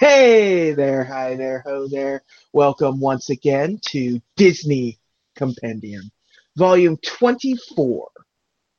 Hey there, hi there, ho there. Welcome once again to Disney Compendium, Volume 24.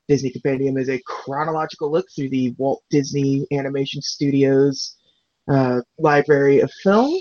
Disney Compendium is a chronological look through the Walt Disney Animation Studios uh, library of film.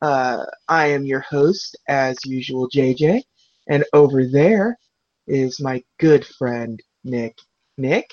Uh, I am your host, as usual, JJ, and over there is my good friend, Nick. Nick,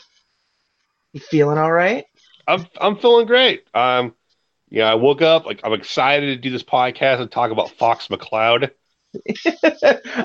you feeling all right? I'm I'm feeling great. Um, yeah, I woke up like I'm excited to do this podcast and talk about Fox McCloud.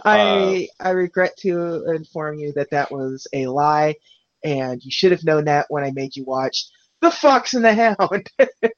I uh, I regret to inform you that that was a lie, and you should have known that when I made you watch The Fox and the Hound.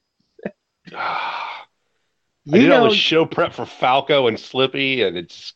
I did know, all the show prep for Falco and Slippy, and it's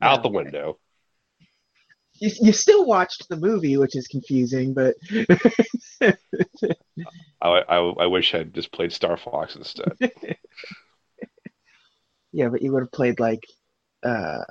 out the window. You, you still watched the movie, which is confusing, but I, I, I wish I'd just played Star Fox instead. yeah, but you would have played like uh,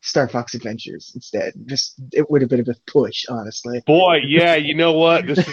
Star Fox Adventures instead. Just it would have been a bit push, honestly. Boy, yeah, you know what? This is.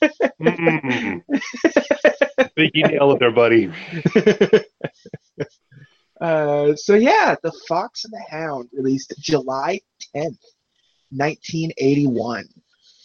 you nailed it there, buddy. Uh, so yeah, The Fox and the Hound released July 10th, 1981,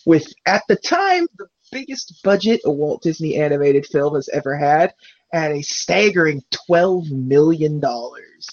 with at the time the biggest budget a Walt Disney animated film has ever had, at a staggering 12 million dollars.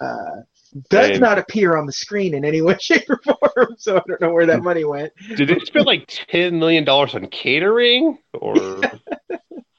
Uh, does and not appear on the screen in any way, shape, or form. So I don't know where that money went. Did they spend like ten million dollars on catering, or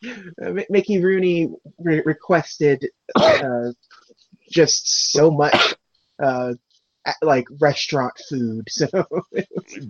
uh, Mickey Rooney re- requested uh, just so much, uh, like restaurant food. So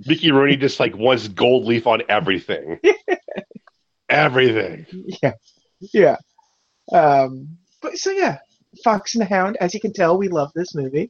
Mickey Rooney just like wants gold leaf on everything. everything. Yeah, yeah. Um, but so yeah, Fox and the Hound. As you can tell, we love this movie.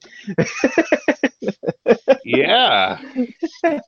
yeah.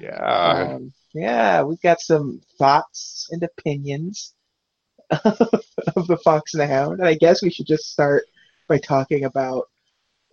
Yeah. Um, yeah, we've got some thoughts and opinions of the Fox and the Hound, and I guess we should just start by talking about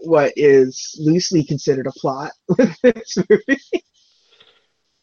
what is loosely considered a plot with this movie.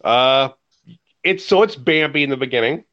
Uh, it's so it's Bambi in the beginning.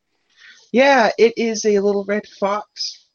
Yeah, it is a little red fox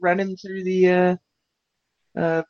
running through the uh, uh,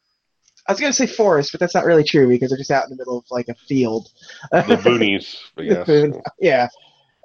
I was gonna say forest, but that's not really true because they're just out in the middle of like a field. The boonies, yes. yeah.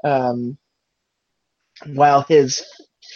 Um, while his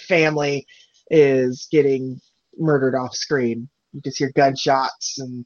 family is getting murdered off screen, you just hear gunshots and.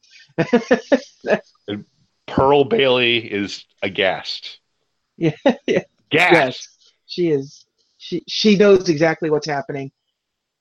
and Pearl Bailey is aghast. Yeah, yeah. Yes, she is. She she knows exactly what's happening.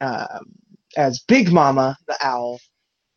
Um, as Big Mama the owl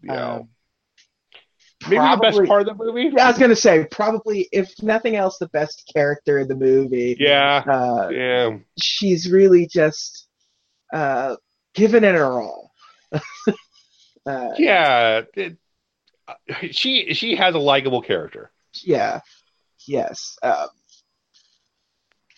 yeah. Um, Maybe probably, the best part of the movie. Yeah, I was gonna say probably, if nothing else, the best character in the movie. Yeah, uh, yeah. She's really just uh, giving it her all. uh, yeah, it, she she has a likable character. Yeah. Yes. Um,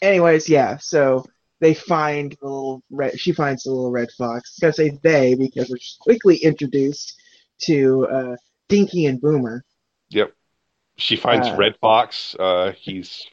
anyways, yeah. So they find the little red. She finds the little red fox. I gotta say they because we're quickly introduced to uh, Dinky and Boomer. Yep. She finds uh, Red Fox. Uh, he's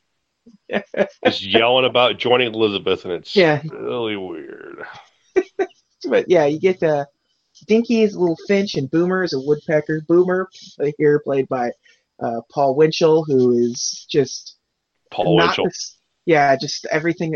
just yelling about joining Elizabeth, and it's yeah. really weird. but yeah, you get uh, Dinky is a little finch, and Boomer is a woodpecker. Boomer here played by uh, Paul Winchell, who is just Paul Winchell. yeah, just everything.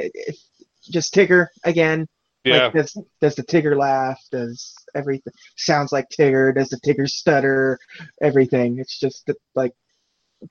Just Tigger again. Yeah. Like, does does the Tigger laugh? Does everything sounds like Tigger? Does the Tigger stutter? Everything. It's just like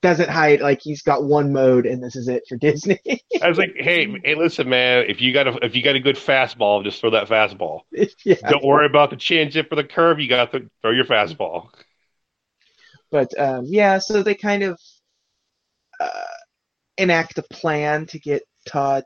doesn't hide like he's got one mode and this is it for Disney. I was like, hey, hey, listen, man, if you got a if you got a good fastball, just throw that fastball. Yeah. Don't worry about the changeup or the curve. You got to throw your fastball. But um, yeah, so they kind of uh, enact a plan to get Todd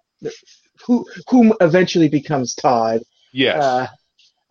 who whom eventually becomes Todd. Yes. Uh,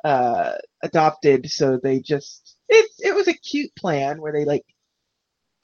uh, adopted, so they just it it was a cute plan where they like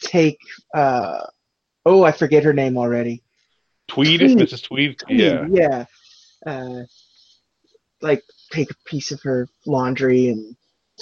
take uh oh I forget her name already. Tweed, Tweed. Mrs. Tweed. Tweed yeah. Yeah. Uh, like take a piece of her laundry and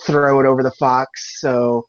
throw it over the fox. So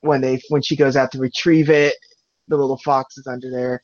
when they when she goes out to retrieve it, the little fox is under there.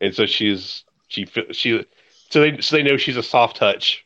and so she's she she so they so they know she's a soft touch.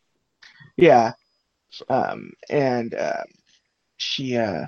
Yeah. Um, and uh, she uh,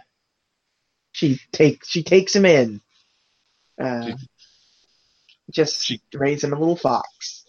she takes she takes him in. Uh, just she, raise him a little fox.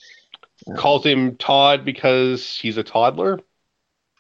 Uh, calls him Todd because he's a toddler.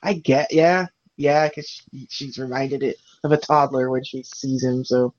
I get, yeah, yeah, because she, she's reminded it of a toddler when she sees him. So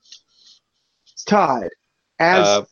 it's Todd, as uh,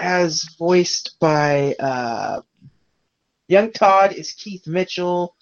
as voiced by uh, young Todd is Keith Mitchell,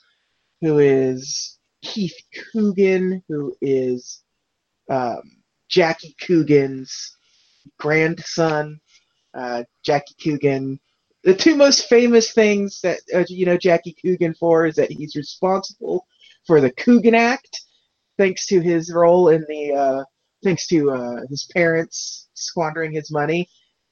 who is Keith Coogan, who is um, Jackie Coogan's grandson. Uh, Jackie Coogan. The two most famous things that uh, you know Jackie Coogan for is that he's responsible for the Coogan Act, thanks to his role in the, uh, thanks to uh, his parents squandering his money,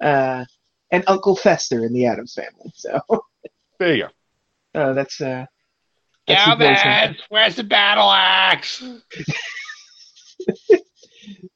uh, and Uncle Fester in the Addams Family. So there you go. Uh, that's uh. Gavin, where's the battle axe?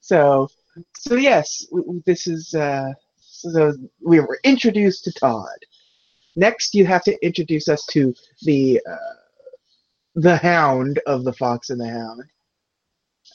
so, so yes, this is uh, so we were introduced to Todd. Next, you have to introduce us to the uh, the Hound of the Fox and the Hound.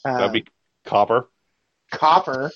Um, That'd be Copper. Copper,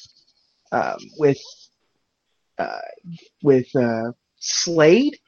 um, with uh, with uh, Slade.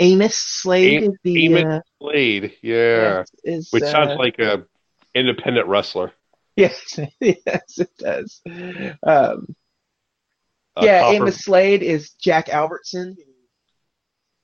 Amos Slade is the Amos uh, Slade, yeah, is, which sounds uh, like a independent wrestler. Yes, yes, it does. Um, uh, yeah, Copper. Amos Slade is Jack Albertson.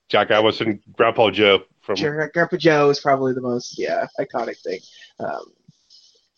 Jack Albertson, Grandpa Joe from Grandpa Joe is probably the most yeah iconic thing. Um,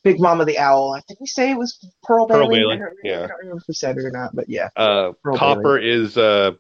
Big Mama the Owl. I think we say it was Pearl, Pearl Bailey? Bailey. yeah. I don't remember if we said it or not, but yeah. Uh, Copper Bailey. is uh,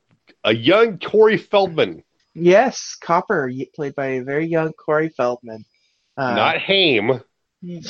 a young Corey Feldman. Yes, Copper, played by a very young Corey Feldman. Uh, not Haim.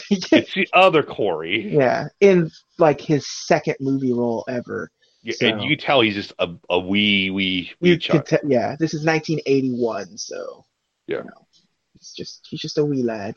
It's the other Corey. Yeah, in like his second movie role ever. Yeah, so, and you can tell he's just a, a wee wee wee chuck. T- yeah, this is 1981, so yeah, you know, he's just he's just a wee lad.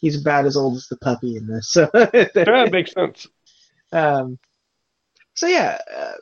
He's about as old as the puppy in this. So that makes sense. Um, so yeah, uh,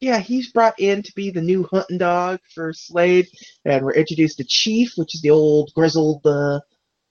yeah, he's brought in to be the new hunting dog for Slade, and we're introduced to Chief, which is the old grizzled uh,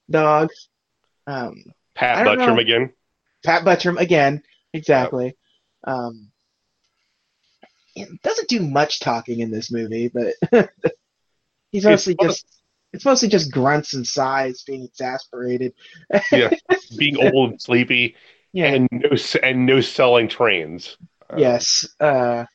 dog. Um, Pat Buttram again. Pat Buttram again, exactly. Yep. Um, doesn't do much talking in this movie, but he's mostly just it's mostly just grunts and sighs, being exasperated. yeah, being old and sleepy. Yeah, and no and no selling trains. Uh, yes. Uh,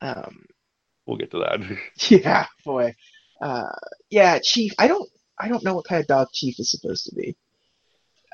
um, we'll get to that. Yeah, boy. Uh, yeah, Chief. I don't. I don't know what kind of dog Chief is supposed to be.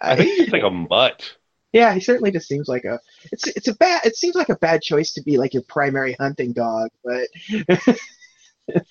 I, think he's like a mutt. Yeah, he certainly just seems like a. It's it's a bad. It seems like a bad choice to be like your primary hunting dog, but.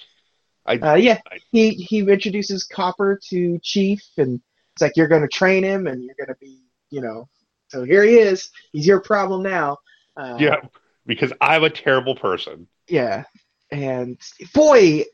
I, uh, yeah, I, he he introduces Copper to Chief, and it's like you're going to train him, and you're going to be, you know. So here he is. He's your problem now. Uh, yeah, because I'm a terrible person. Yeah, and boy,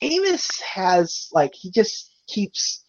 Amos has like he just keeps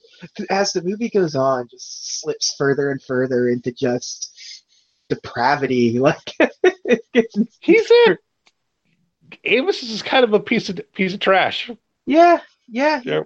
as the movie goes on, just slips further and further into just depravity. Like he's a Amos is kind of a piece of piece of trash. Yeah, yeah, yeah.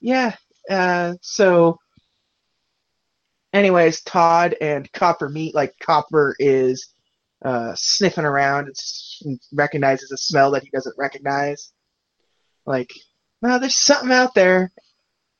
yeah. Uh, so, anyways, Todd and Copper meet. Like Copper is uh, sniffing around and recognizes a smell that he doesn't recognize. Like, no, there's something out there.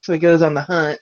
So he goes on the hunt,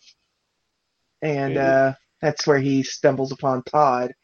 and uh, that's where he stumbles upon Todd. And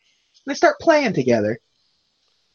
they start playing together,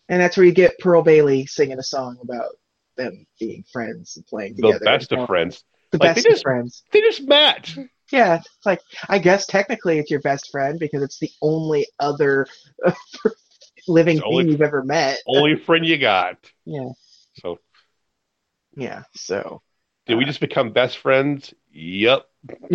and that's where you get Pearl Bailey singing a song about them being friends and playing together. The best of friends. The like best of friends. They just met. Yeah, it's like I guess technically it's your best friend because it's the only other living thing you've ever met. Only friend you got. Yeah. So. Yeah. So. Did uh, we just become best friends? Yep.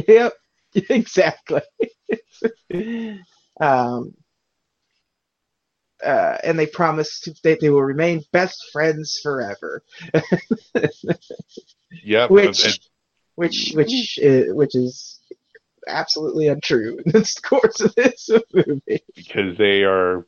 Yep. Exactly. um, uh, and they promised that they will remain best friends forever. yep. Which, which, which, uh, which is absolutely untrue in the course of this movie. Because they are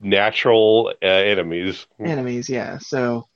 natural uh, enemies. Enemies, yeah. So,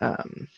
um,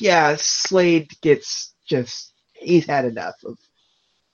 yeah, Slade gets just he's had enough of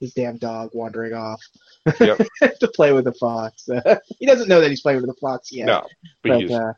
his damn dog wandering off yep. to play with the fox. Uh, he doesn't know that he's playing with the fox yet. No, but, but, uh,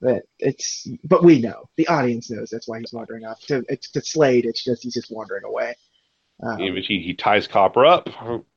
but it's but we know the audience knows that's why he's wandering off. To to Slade, it's just he's just wandering away. Um, he, he ties Copper up.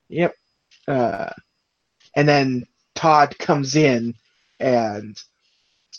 Yep. Uh, and then Todd comes in, and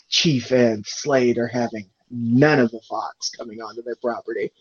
Chief and Slade are having none of the Fox coming onto their property.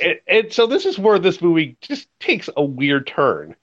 and, and, so this is where this movie just takes a weird turn.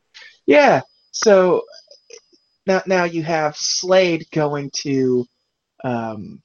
Yeah. So now now you have Slade going to um,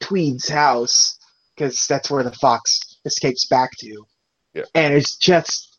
Tweed's house because that's where the fox escapes back to, yeah. and it's just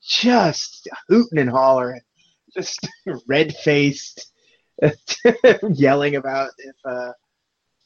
just hooting and hollering, just red faced, yelling about if uh,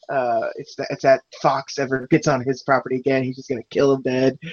uh, if that if that fox ever gets on his property again, he's just gonna kill him dead.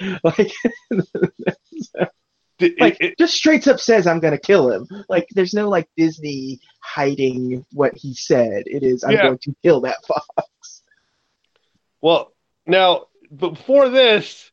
Like, like it, it, just straight up says I'm gonna kill him. Like, there's no like Disney hiding what he said. It is I'm yeah. going to kill that fox. Well, now before this,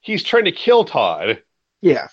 he's trying to kill Todd. Yeah.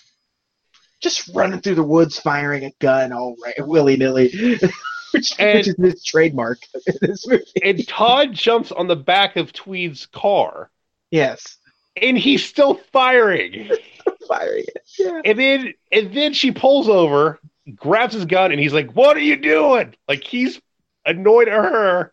Just running through the woods, firing a gun all right, willy nilly. which, and, which is this trademark this movie. And Todd jumps on the back of Tweed's car. Yes. And he's still firing. firing. Yeah. And then and then she pulls over, grabs his gun, and he's like, What are you doing? Like he's annoyed at her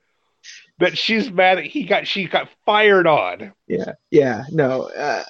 that she's mad that he got she got fired on. Yeah. Yeah. No. Uh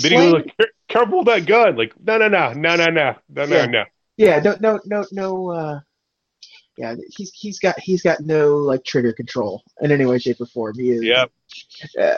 then he was like, careful with that gun. Like, no, no, no, no, no, no, no, yeah. no, no. Yeah, no, no, no, no, uh, yeah, he's he's got he's got no like trigger control in any way, shape, or form. He is. Yep. Uh,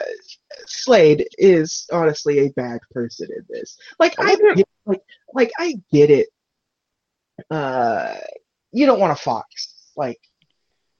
Slade is honestly a bad person in this. Like I get, like like I get it. Uh, you don't want a fox. Like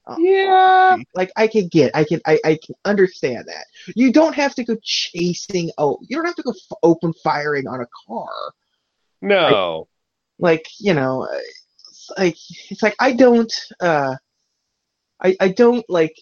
uh, yeah. Like I can get, I can, I, I can understand that. You don't have to go chasing. Oh, you don't have to go f- open firing on a car. No. Like, like you know, like it's like I don't uh I I don't like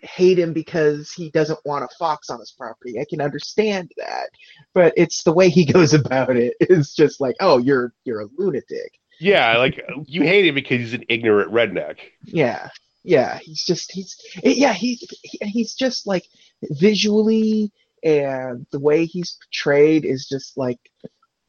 hate him because he doesn't want a fox on his property. I can understand that. But it's the way he goes about it is just like, "Oh, you're you're a lunatic." Yeah, like you hate him because he's an ignorant redneck. Yeah. Yeah, he's just he's yeah, he's he, he's just like visually and the way he's portrayed is just like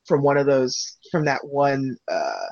from one of those from that one uh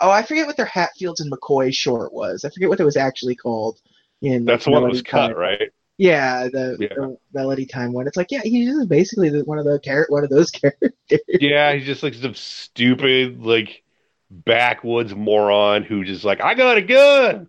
oh, I forget what their Hatfields and McCoy short was. I forget what it was actually called. In that's the one that was cut, right? Yeah, the, yeah. the, Melody Time one. It's like, yeah, he's basically the, one of the char- one of those characters. Yeah, he's just like some stupid, like backwoods moron who just like, I got a gun.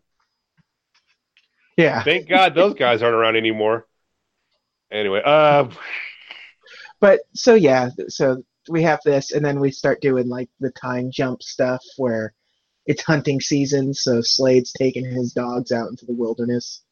Yeah. Thank God those guys aren't around anymore. Anyway, uh, but so yeah, so we have this, and then we start doing like the time jump stuff where it's hunting season, so Slade's taking his dogs out into the wilderness.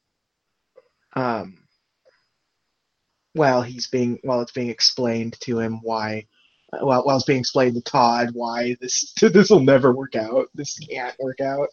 Um, while he's being while it's being explained to him why, while while it's being explained to Todd why this this will never work out, this can't work out.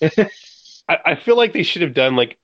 I, I feel like they should have done like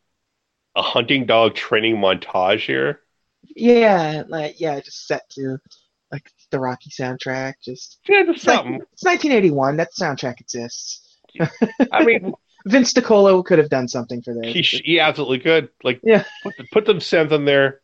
a hunting dog training montage here. Yeah, like yeah, just set to the Rocky soundtrack. Just yeah, just something. Like, it's 1981. That soundtrack exists. I mean, Vince DiCola could have done something for this. He, he absolutely could. Like, yeah, put, put them synth in there.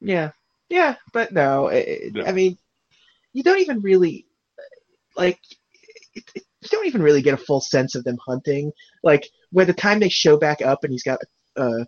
Yeah, yeah, but no, it, I mean, you don't even really like. It, it, you don't even really get a full sense of them hunting. Like, by the time they show back up and he's got a, a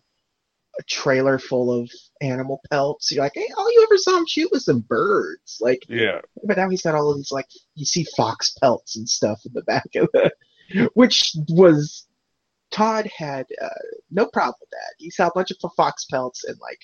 trailer full of animal pelts. You're like, hey, all you ever saw him shoot was some birds. Like, yeah. But now he's got all of these like you see fox pelts and stuff in the back of it, which was Todd had uh, no problem with that. He saw a bunch of fox pelts and like,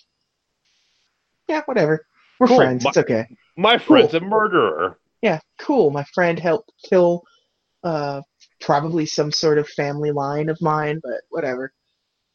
yeah, whatever. We're cool. friends. My, it's okay. My friend's cool. a murderer. Yeah, cool. My friend helped kill uh, probably some sort of family line of mine, but whatever.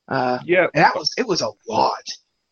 Uh, yeah, that was it was a lot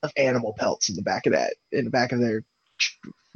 of animal pelts in the back of that in the back of their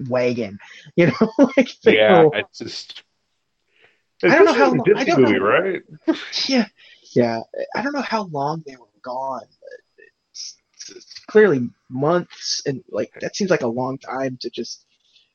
wagon. You know, like yeah, were, it's just. It's I don't know how long. I don't movie, know, right? yeah, yeah. I don't know how long they were gone, but clearly months, and like that seems like a long time to just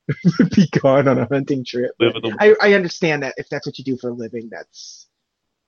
be gone on a hunting trip. Live with the- I, I understand that if that's what you do for a living, that's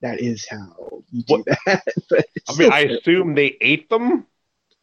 that is how you do What- that. but I mean, I assume they ate them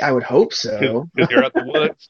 I would hope so. because they're out the woods.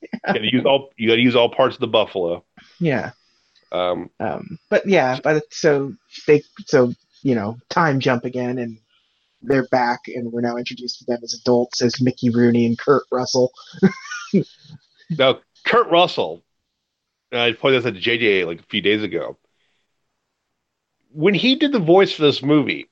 You gotta use all you gotta use all parts of the buffalo. Yeah. Um, Um, but yeah, the, so they so you know time jump again, and they're back, and we're now introduced to them as adults as Mickey Rooney and Kurt Russell. now, Kurt Russell, I pointed this out to JJ like a few days ago. When he did the voice for this movie,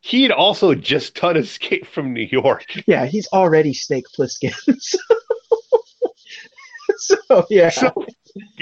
he had also just done Escape from New York. Yeah, he's already Snake Plissken. so, so, yeah, So,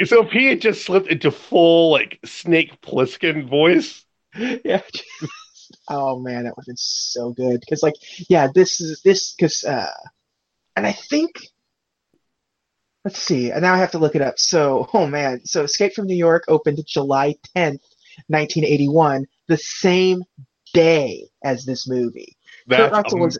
so if he had just slipped into full like Snake Plissken voice, yeah. oh man, that would have been so good because like yeah, this is this because uh, and I think let's see, and now I have to look it up. So oh man, so Escape from New York opened July tenth, nineteen eighty one, the same day as this movie. Kurt Russell was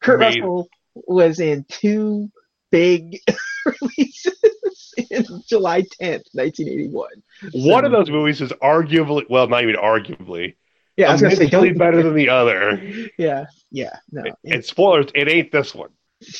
Kurt. Russell was in two big releases in July tenth, nineteen eighty one. one of those movies is arguably well, not even arguably, Yeah, I was gonna say don't better than the other. Yeah, yeah, no, And it's, spoilers, it ain't this one.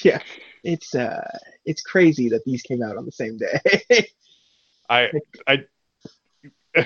yeah, it's uh, it's crazy that these came out on the same day. I I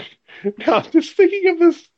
now I'm just thinking of this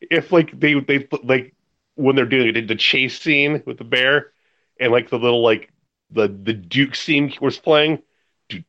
if like they they like when they're doing the, the chase scene with the bear and like the little like the the Duke scene was playing.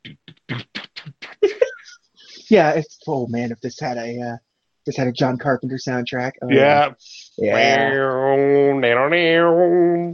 Yeah, it's oh man, if this had a uh, this had a John Carpenter soundtrack. oh, Yeah. yeah,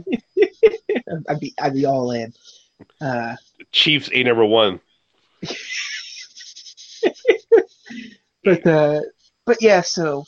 I'd be I'd be all in. Uh, Chiefs A number one. But uh, but yeah, so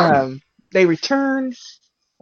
um, they return,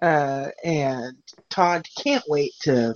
uh, and Todd can't wait to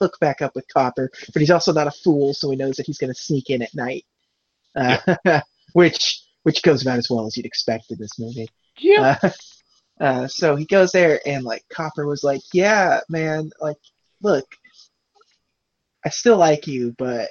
hook back up with Copper, but he's also not a fool, so he knows that he's going to sneak in at night, uh, which which goes about as well as you'd expect in this movie. Yeah. Uh, uh, so he goes there, and like Copper was like, "Yeah, man, like, look, I still like you, but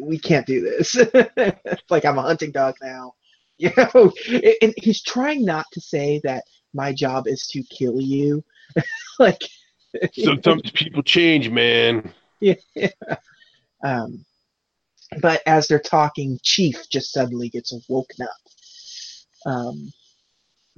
we can't do this. like, I'm a hunting dog now." You know, and he's trying not to say that my job is to kill you. like, Sometimes people change, man. Yeah. um, but as they're talking, Chief just suddenly gets woken up um,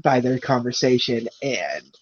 by their conversation, and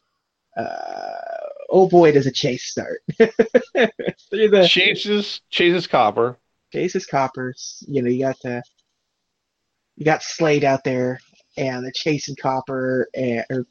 uh, oh boy, does a chase start. The Chases chases Copper. Chases coppers, you know, you got the you got Slade out there, and they're chasing Copper, and or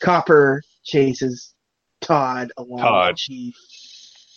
Copper chases Todd along Todd. with Chief,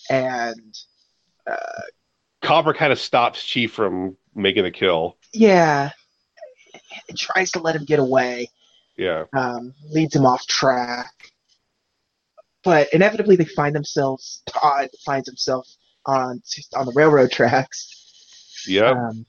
and uh, Copper kind of stops Chief from making the kill. yeah, it tries to let him get away, Yeah. um, leads him off track. But inevitably, they find themselves. Todd finds himself on on the railroad tracks, Yeah. um,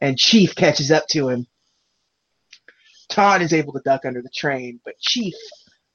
and Chief catches up to him. Todd is able to duck under the train, but Chief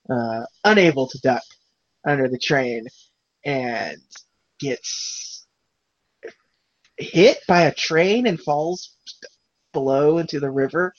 uh, unable to duck under the train and gets hit by a train and falls below into the river.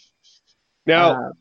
now, Um,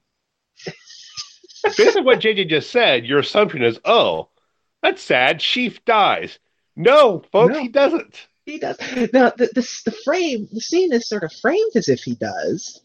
based on what JJ just said, your assumption is, oh, that's sad. Chief dies. No, folks, No. he doesn't. He does. Now, the, the the frame, the scene is sort of framed as if he does,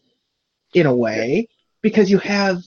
in a way, because you have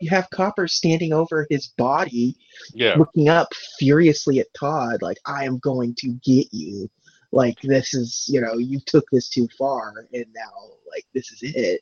you have Copper standing over his body, Yeah. looking up furiously at Todd, like I am going to get you. Like this is, you know, you took this too far, and now like this is it.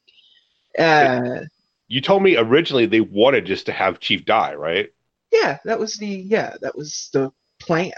Uh, You told me originally they wanted just to have Chief die, right? yeah, that was the yeah, that was the plan.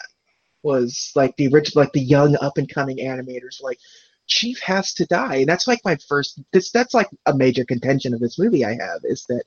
Was like the original, like the young up and coming animators like Chief has to die, and that's like my first. This that's like a major contention of this movie. I have is that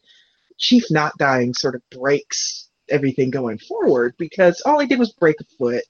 Chief not dying sort of breaks everything going forward because all he did was break a foot.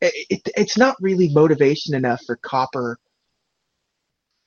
It, it, it's not really motivation enough for Copper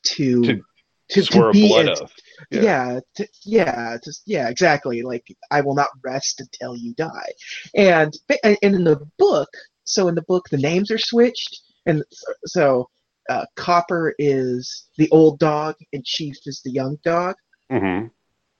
to To to, to be blood oath. yeah, yeah, to, yeah, just, yeah, exactly. Like I will not rest until you die, and and in the book, so in the book the names are switched, and so uh, Copper is the old dog and Chief is the young dog, hmm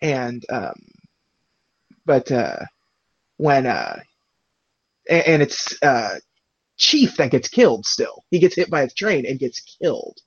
and um, but uh, when uh, a- and it's uh, Chief that gets killed. Still, he gets hit by a train and gets killed.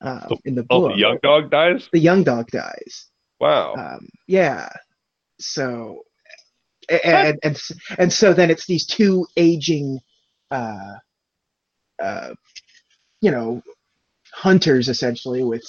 Uh, Oh, in the Oh, book, the young dog dies. the young dog dies. Wow. Um, yeah. So, and, and and so then it's these two aging, uh, uh, you know, hunters essentially with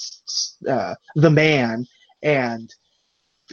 uh, the man and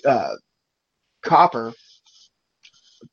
uh, Copper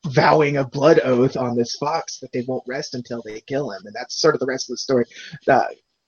vowing a blood oath on this fox that they won't rest until they kill him, and that's sort of the rest of the story. Uh,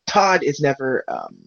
Todd is never um,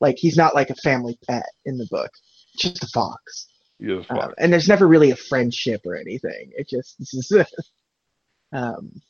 like he's not like a family pet in the book, just a fox. Yes, Um, and there's never really a friendship or anything. It just this is, um,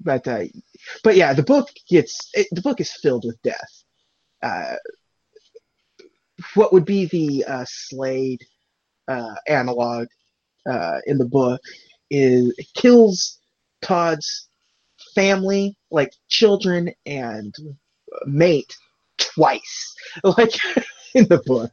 but uh, but yeah, the book gets it, the book is filled with death. Uh, what would be the uh, Slade uh, analog uh, in the book is it kills Todd's family, like children and mate, twice, like in the book.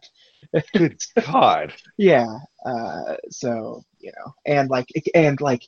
Good God. Yeah. Uh, so you know, and like, and like,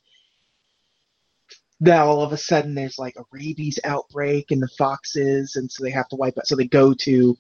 now all of a sudden there's like a rabies outbreak in the foxes, and so they have to wipe out. So they go to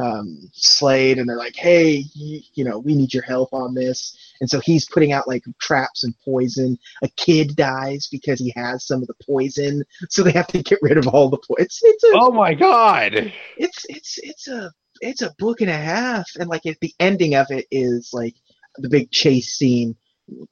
um, Slade, and they're like, "Hey, you, you know, we need your help on this." And so he's putting out like traps and poison. A kid dies because he has some of the poison, so they have to get rid of all the poison. It's it's a Oh my God. it's it's it's a it's a book and a half and like the ending of it is like the big chase scene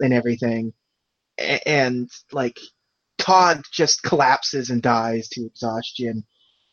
and everything and like todd just collapses and dies to exhaustion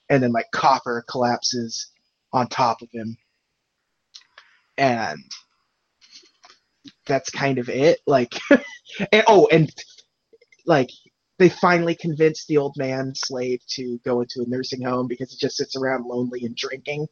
and then like copper collapses on top of him and that's kind of it like and oh and like they finally convince the old man Slade to go into a nursing home because he just sits around lonely and drinking.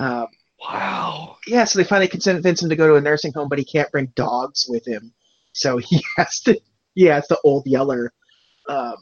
Um, Wow. yeah, so they finally convince him to go to a nursing home, but he can't bring dogs with him, so he has to. Yeah, it's the old yeller um,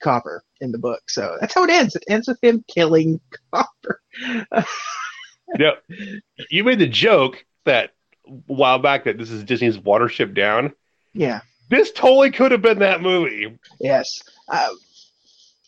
Copper in the book. So that's how it ends. It ends with him killing Copper. Now, you made the joke that a while back that this is Disney's Watership Down. yeah. This totally could have been that movie. Yes. Uh,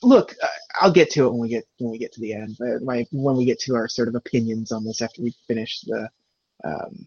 look, uh, I'll get to it when we get when we get to the end. My when we get to our sort of opinions on this after we finish the um,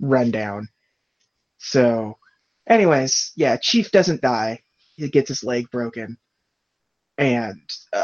rundown. So, anyways, yeah, Chief doesn't die. He gets his leg broken, and um,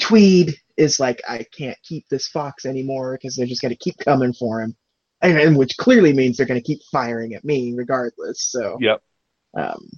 Tweed is like, I can't keep this fox anymore because they're just gonna keep coming for him, and, and which clearly means they're gonna keep firing at me regardless. So, Yep. um,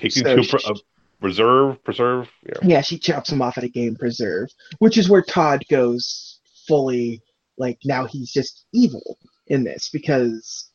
you So to she- a reserve, preserve. Yeah. yeah, she chops him off at a game preserve, which is where Todd goes fully like now he's just evil in this because,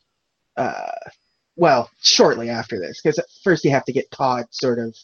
uh, well, shortly after this, because first you have to get Todd sort of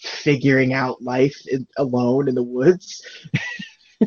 figuring out life in, alone in the woods.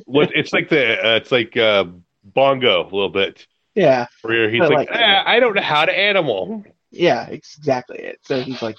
What it's like the uh, it's like uh, Bongo a little bit. Yeah, Where he's like, like- "Ah, I don't know how to animal. yeah, exactly it. So he's like,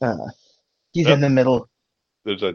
uh, he's in the middle. There's a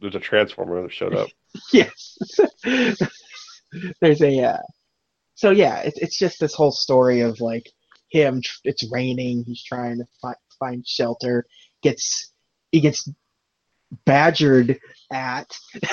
there's a transformer that showed up. yes. There's a uh, so yeah, it's it's just this whole story of like him. tr- It's raining. He's trying to fi- find shelter. Gets he gets badgered at.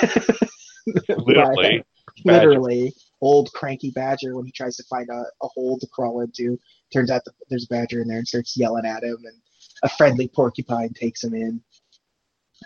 Literally. by- literally, old cranky badger when he tries to find a, a hole to crawl into. Turns out that there's a badger in there and starts yelling at him, and a friendly porcupine takes him in.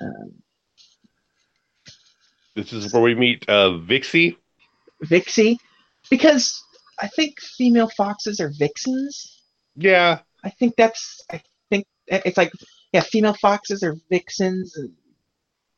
Um, This is where we meet uh, Vixie. Vixie, because I think female foxes are vixens. Yeah, I think that's. I think it's like yeah, female foxes are vixens, and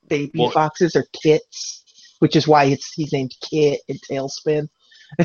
baby Well- foxes are kits, which is why it's he's named Kit in TaleSpin.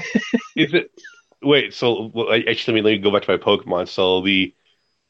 is it? Wait, so well, actually, let me, let me go back to my Pokemon. So the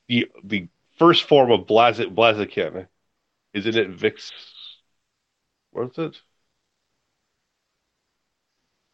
the the first form of Blazi- Blaziken, isn't it Vix? What is it?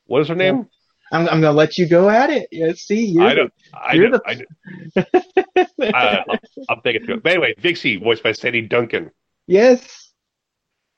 What is her name? I'm, I'm gonna let you go at it. Yeah, see, you're I don't. I you're don't. I don't the- uh, I'll, I'll it. But anyway, Vixie, voiced by Sandy Duncan. yes,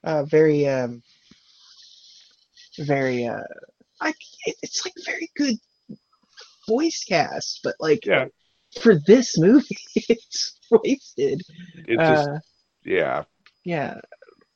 uh, very, um, very, uh, I, it- it's like very good voice cast, but like Yeah. for this movie, it's wasted. It's just Uh, yeah. yeah.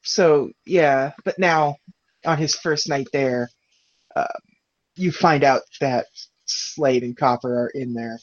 So yeah, but now on his first night there, uh, you find out that Slade and Copper are in there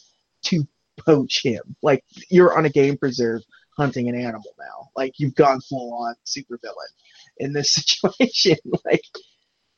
to poach him. Like you're on a game preserve hunting an animal now. Like you've gone full on supervillain in this situation. like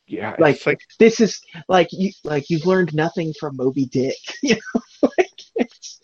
Yeah. Like- like this is like you like you've learned nothing from Moby Dick. You know, like it's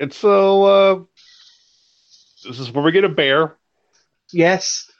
and so uh, this is where we get a bear. Yes,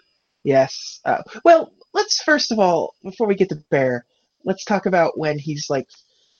yes. Uh, well, let's first of all, before we get to Bear, let's talk about when he's like,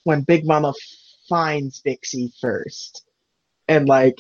when Big Mama finds Dixie first, and like,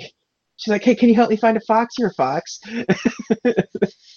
she's like, "Hey, can you help me find a fox? You're a fox."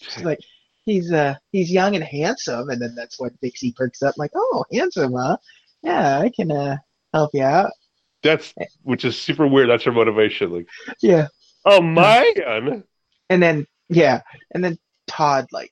she's like, "He's uh, he's young and handsome," and then that's when Dixie perks up, like, "Oh, handsome, huh? Yeah, I can uh help you out." That's which is super weird. That's her motivation. Like, Yeah, oh man. and then yeah, and then Todd like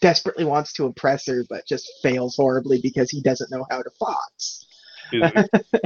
desperately wants to impress her, but just fails horribly because he doesn't know how to fox.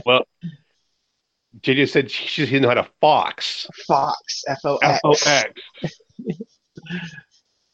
well, JJ said she didn't know how to fox. Fox, F O F O X. X.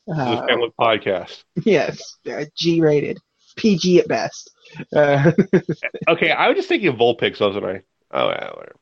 This is a Uh, family podcast. yes, uh, G rated, PG at best. Uh, Okay, I was just thinking of Vulpix, wasn't I? Oh, yeah, whatever.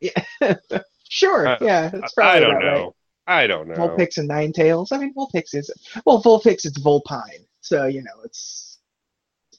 yeah. sure, Uh, yeah, that's probably I don't know. right. I don't know. Vulpix and Ninetales. I mean, Vulpix is well, Vulpix is Vulpine, so you know it's,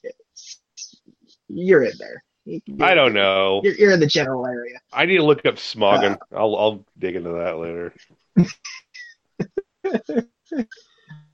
it's you're in there. I don't know. You're, you're in the general area. I need to look up Smoggin. Uh, I'll I'll dig into that later.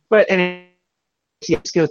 But and has go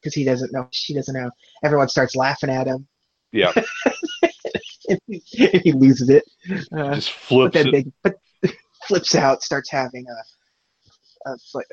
because he doesn't know. She doesn't know. Everyone starts laughing at him. Yeah, and he, loses it. Uh, just but flips then it. big, but flips out, starts having a, a, like,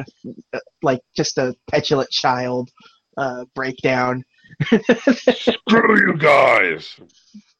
a, like just a petulant child uh, breakdown. Screw you guys.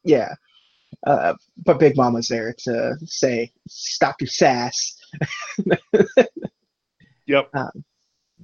yeah. Uh, but Big Mama's there to say, "Stop your sass." Yep. Um,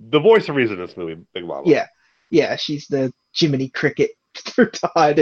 the voice of reason in this movie, Big Mama. Yeah. Yeah, she's the Jiminy Cricket for Todd.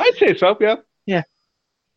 I'd say so. Yeah. Yeah.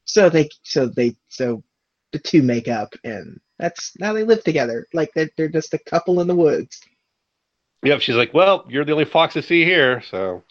So they, so they, so the two make up, and that's now they live together. Like they're, they're just a couple in the woods. Yep. She's like, well, you're the only fox to see here, so.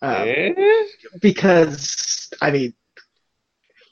Um, Eh? because I mean,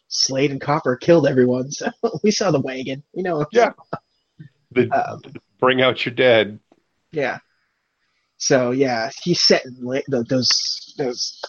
Slade and Copper killed everyone, so we saw the wagon. You know. Yeah. The, Um, bring out your dead. yeah. So yeah, he's setting le- those those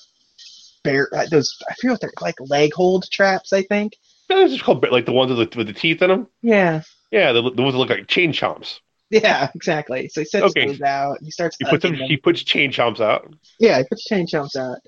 bear uh, those I forget what they're like leg hold traps. I think. Those are called like the ones with the, with the teeth in them. Yeah. Yeah, the, the ones that look like chain chomps. Yeah. Exactly. So he sets Okay. those out. And he starts. He puts them. He puts chain chomps out. Yeah, he puts chain chomps out.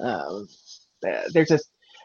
Um, uh, there's a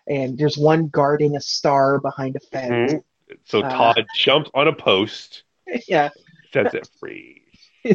and there's one guarding a star behind a fence. Mhm. So Uh, Todd jumps on a post, Yeah. sets it free.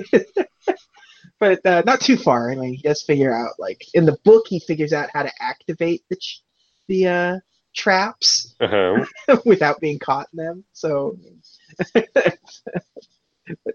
but uh, not too far. I mean, he does figure out like in the book he figures out how to activate the ch- the uh, traps Uh-huh. without being caught in them. So, but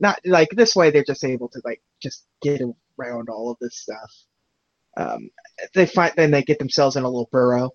not like this way. They're just able to like just get around all of this stuff. Um, they find then they get themselves in a little burrow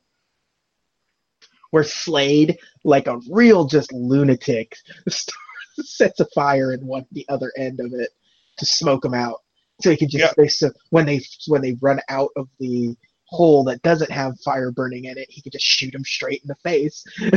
where Slade, like a real just lunatic, sets a fire in one the other end of it to smoke them out. So he can just Yeah. they so when they when they run out of the hole that doesn't have fire burning in it, he can just shoot them straight in the face.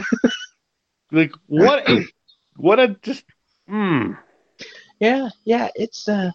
Like what? A, what a just. Hmm. Yeah, yeah, it's uh,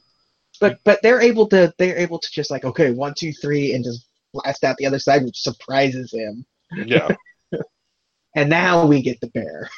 but but they're able to they're able to just like okay one two three and just blast out the other side, which surprises him. Yeah. And now we get the bear.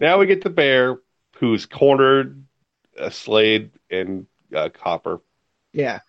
now we get the bear who's cornered uh, Slade and uh, Copper. Yeah,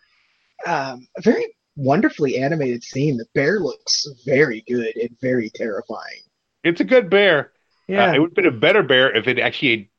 um, a very wonderfully animated scene. The bear looks very good and very terrifying. It's a good bear. Yeah, Uh, it would have been a better bear if it actually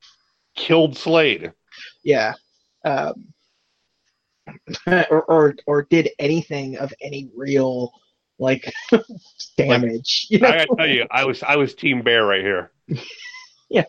killed Slade. yeah. Um, or, or or did anything of any real like damage. you know? I gotta tell you, I was I was Team Bear right here. Yeah.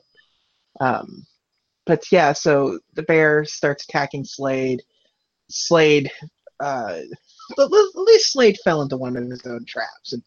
Um, but yeah, so the bear starts attacking Slade. Slade, uh, at least Slade fell into one of his own traps and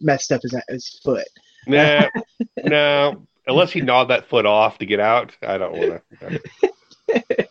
messed up his his foot. Nah, no, unless he gnawed that foot off to get out, I don't want to.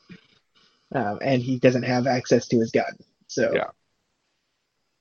um, and he doesn't have access to his gun. So Yeah.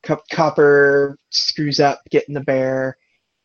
Co- Copper screws up getting the bear.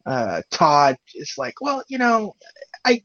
Uh, Todd is like, well, you know, I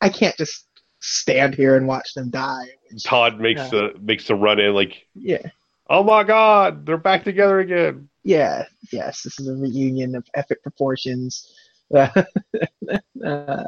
I can't just stand here and watch them die. Which- Todd makes Yeah. the makes the run in like, yeah, oh my god, they're back together again. yeah, yes, this is a reunion of epic proportions. uh,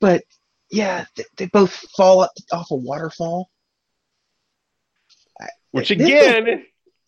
but yeah, they, they both fall up off a waterfall. Which This is- again,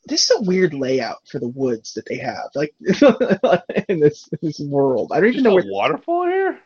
this is a weird layout for the woods that they have, like in this this world. I don't even know a where. waterfall here.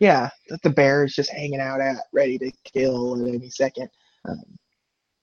Yeah, that the bear is just hanging out at, ready to kill at any second. Um,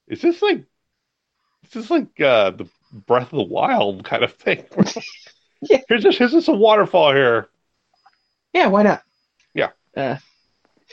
Is this like, is this like uh, the Breath of the Wild kind of thing? Yeah. Here's this, here's this a waterfall here. yeah, why not? Yeah. Uh,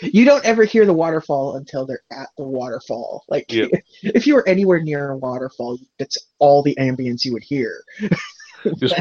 you don't ever hear the waterfall until they're at the waterfall. Like, Yeah. if you were anywhere near a waterfall, that's all the ambience you would hear. Just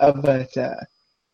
Uh, but uh,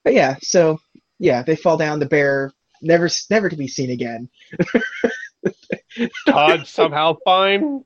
but yeah, so yeah, they fall down. The bear never never to be seen again. Todd somehow fine.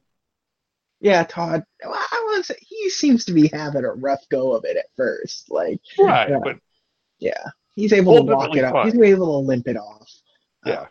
Yeah, Todd. well, I was. He seems to be having a rough go of it at first. Like, Right, Yeah. but yeah, he's able to walk it off. He's able to limp it off. yeah.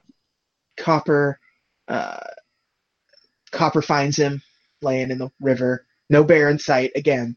Copper, uh, Copper finds him laying in the river. No bear in sight again.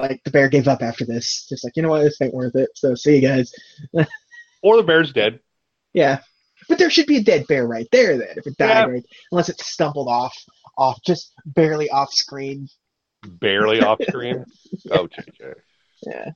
Like the bear gave up after this. Just like you know what, this ain't worth it. So see you guys. Or the bear's dead. Yeah, but there should be a dead bear right there then if it died Yeah. right, unless it stumbled off, off just barely off screen. Barely off screen. Oh, JJ. Yeah.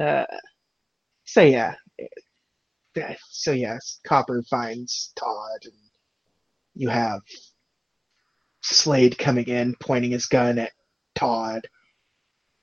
Uh, so yeah. Yeah, So yes, Copper finds Todd, and you have Slade coming in, pointing his gun at Todd,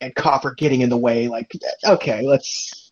and Copper getting in the way. Like, okay, let's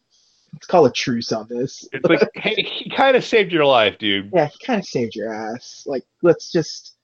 let's call a truce on this. It's like, hey, he kind of saved your life, dude. Yeah, he kind of saved your ass. Like, let's just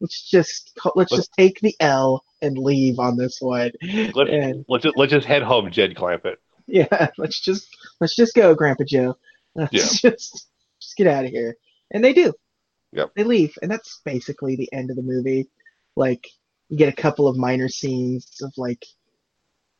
let's just let's Let's- just take the L and leave on this one. Let's And let's just, let's just head home, Jed Clampett. yeah, let's just let's just go, Grandpa Joe. Let's Yeah. just just get out of here. And they do. Yep. They leave, and that's basically the end of the movie. Like you get a couple of minor scenes of like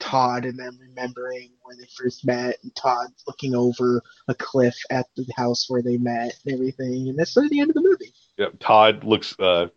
Todd and them remembering where they first met, and Todd looking over a cliff at the house where they met and everything, and that's sort of the end of the movie. Yep. Todd looks uh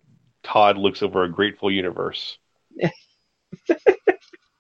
Todd looks over a grateful universe.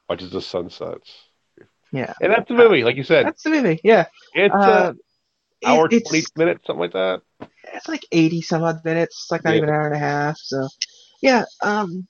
Watches the sunsets. Yeah. And that's the movie, like you said. That's the movie. Yeah. It's Uh, uh, hour it- it's, twenty minutes, something like that. it's like 80 some odd minutes. It's like not Yeah. even an hour and a half. So, yeah. Um,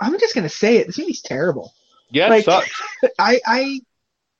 I'm just gonna say it. This movie's terrible. Yeah, it Like- sucks. I I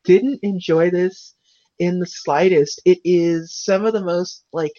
didn't enjoy this in the slightest. It is some of the most like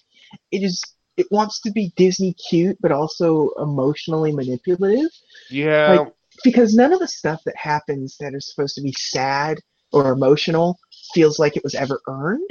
it is. It wants to be Disney cute, but also emotionally manipulative. Yeah. like- Because none of the stuff that happens that is supposed to be sad or emotional feels like it was ever earned.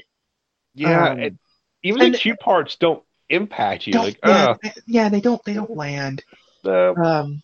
yeah. um, and even the cute parts don't impact you. Don't- Like, yeah, uh, yeah, they don't. They don't land. uh, um,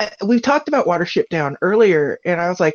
I- we talked about Watership Down earlier, and I was like,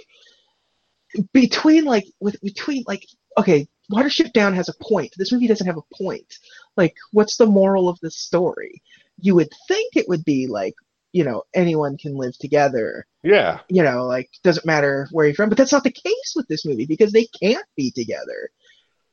between like with between like okay, Watership Down has a point. This movie doesn't have a point. Like, what's the moral of this story? You would think it would be like, you know, anyone can live together. yeah. You know, like doesn't matter where you're from. But that's not the case with this movie because they can't be together,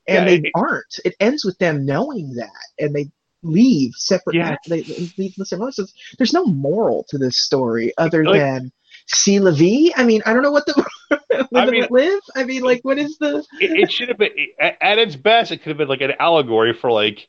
and Yeah, they it- aren't. It ends with them knowing that, and they leave separate. Yes. They, they leave the there's no moral to this story other Like- than see la vie. I mean, I don't know what the live I mean- live. I mean, like, what is the? It, it should have been at, at its best. It could have been like an allegory for like,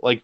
like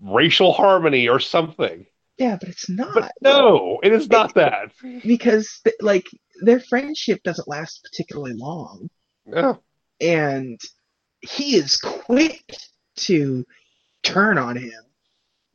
racial harmony or something. Yeah, but it's not. But no, it is not that. because th- like their friendship doesn't last particularly long, No. and he is quick to turn on him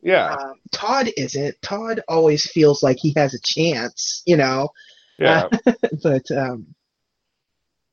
Yeah, Um, Todd isn't. Todd always feels like he has a chance, you know. yeah. but um,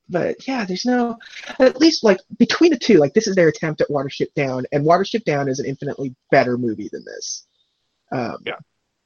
but yeah, there's no. At least like between the two, like this is their attempt at Watership Down, and Watership Down is an infinitely better movie than this. Um, Yeah.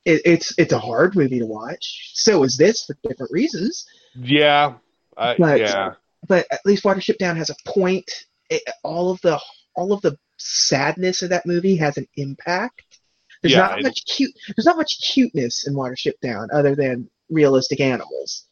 It, it's it's a hard movie to watch. So is this for different reasons. yeah. I, But- yeah. but at least Watership Down has a point. It, all of the all of the sadness of that movie has an impact. There's Yeah, not much cute. There's not much cuteness in Watership Down other than realistic animals,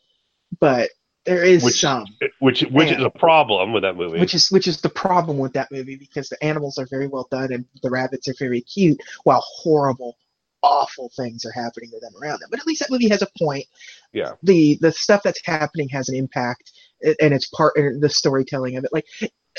but there is Which- some, Which which is a problem with that movie. which is which is the problem with that movie because the animals are very well done and the rabbits are very cute, while horrible, awful things are happening to them around them. But at least that movie has a point yeah. the the stuff that's happening has an impact and it's part and the storytelling of it like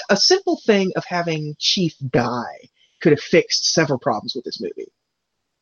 a simple thing of having chief die could have fixed several problems with this movie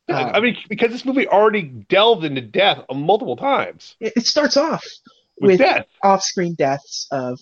I Um, mean, because this movie already delved into death multiple times it, it starts off with, with death. off-screen deaths of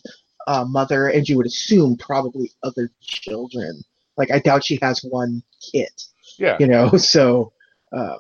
uh, mother and you would assume probably other children like i doubt she has one kid Yeah. you know so um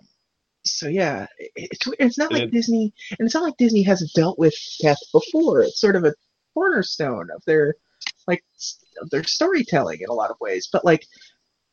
so yeah it- it's it's not like it- disney and it's not like disney hasn't dealt with death before it's sort of a cornerstone of their like their storytelling in a lot of ways but like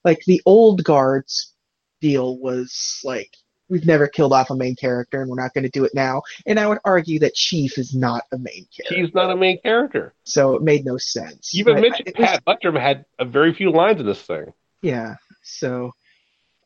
like the old guards deal was like we've never killed off a main character and we're not going to do it now and i would argue that chief is not a main character He's not a main character. so it made no sense You even But mentioned it Pat Buttram had a very few lines in this thing. Yeah. So,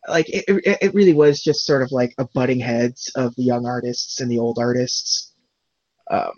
like, it, it, it really was just sort of like a butting heads of the young artists and the old artists. Um,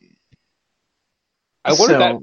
I wonder so, that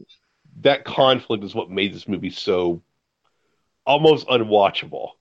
that conflict is what made this movie so almost unwatchable.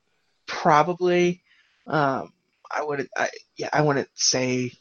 probably, um, I would, I, yeah, I wouldn't say,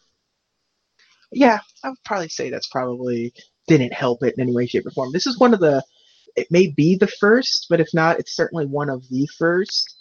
yeah, I would probably say that's probably didn't help it in any way, shape, or form. This is one of the, it may be the first, but if not, it's certainly one of the first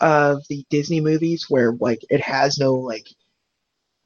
of the Disney movies where like it has no like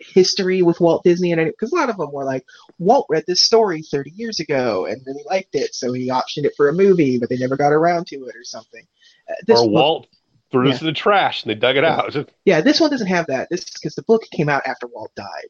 history with Walt Disney and because a lot of them were like Walt read this story 30 years ago and really liked it, so he optioned it for a movie, but they never got around to it or something. Uh, this or book- Walt threw yeah. this in the trash and they dug it Yeah. out. yeah, this one doesn't have that. This because the book came out after Walt died,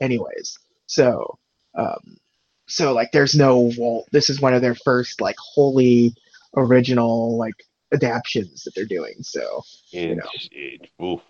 anyways. So, um, so like, there's no Walt. This is one of their first like wholly original like adaptions that they're doing. So, And know. it, oof,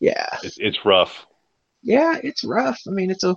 yeah, it's, it's rough. Yeah, it's rough. I mean, it's a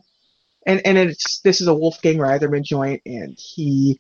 and and it's this is a Wolfgang Reitherman joint, and he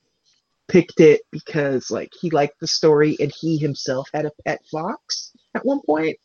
picked it because like he liked the story, and he himself had a pet fox at one point,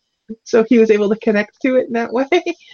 so he was able to connect to it in that way.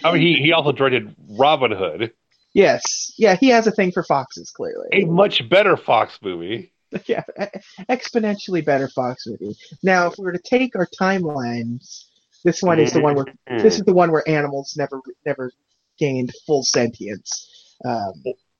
I mean, he, he also directed Robin Hood, yes, yeah, he has a thing for foxes, clearly. a much better Fox movie. yeah, exponentially better fox movie. Now, if we were to take our timelines, this one is the one where this is the one where animals never never gained full sentience. Um,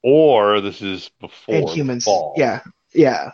Or this is before and the humans. fall. Yeah, yeah.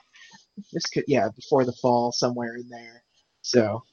This could, yeah, before the fall, somewhere in there. So,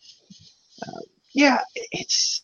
um, yeah, it's.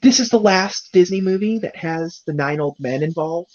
This is the last Disney movie that has the nine old men involved.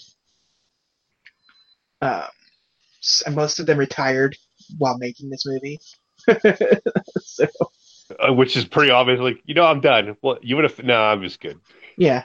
Um, and most of them retired while making this movie. so, Uh, which is pretty obvious. Like, you know, I'm done. Well, you would have. No, I'm just good. yeah,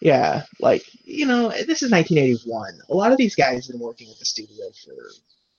yeah, like you know, this is 1981. A lot of these guys have been working at the studio for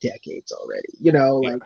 decades already. You know, Yeah. like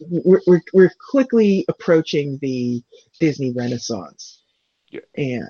we're, we're we're quickly approaching the Disney Renaissance, Yeah. and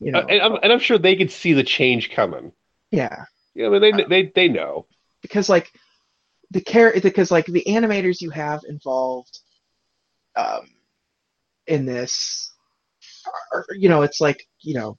you know, Uh, and, I'm, and I'm sure they could see the change coming. yeah, Yeah, I mean, they they they know. because like the care because like the animators you have involved um, in this are, you know it's like you know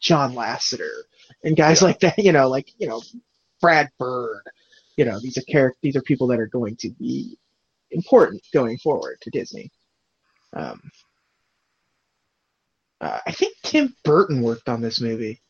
John Lasseter and guys Yeah. like that you know like you know Brad Bird you know these are characters these are people that are going to be important going forward to Disney um, uh, I think Tim Burton worked on this movie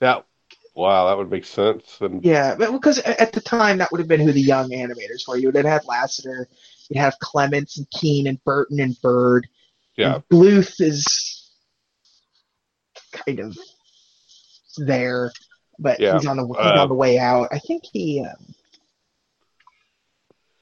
That wow, that would make sense. And Yeah, because at the time that would have been who the young animators were. You would have had Lasseter, you'd have Clements and Keane and Burton and Bird. yeah, And Bluth is kind of there, but Yeah. he's on the he's Uh, on the way out. I think he. Um,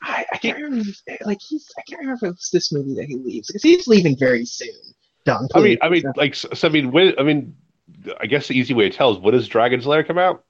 I, I can't remember. Like he's, I can't remember if it's this movie that he leaves because he's leaving very soon. Don. I mean, I mean, like, so, I mean, when, I mean, I guess the easy way to tell is when does Dragon's Lair come out?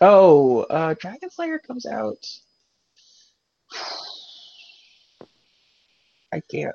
oh, uh, Dragon's Lair comes out. I can't.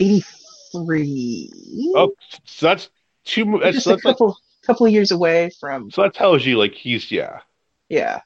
Eighty-three. Oh, so that's two. That's, just a that's like, couple, couple of years away from. so that tells you like he's yeah. Yeah.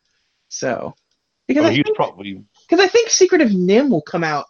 So I because mean, I he's think, probably because I think Secret of NIMH will come out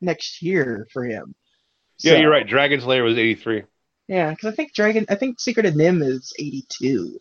next year for him. yeah. So- You're right. Dragon's Lair was eighty three. Yeah, because I think Dragon, I think Secret of NIMH is 82.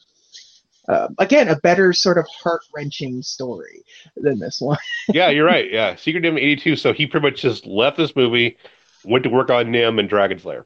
Um, again, a better sort of heart wrenching story than this one. Yeah, you're right. Yeah, Secret NIMH eighty two. So he pretty much just left this movie, went to work on NIMH and Dragon's Lair.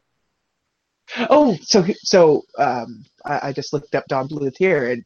Oh, so so um, I, I just looked up Don Bluth here, and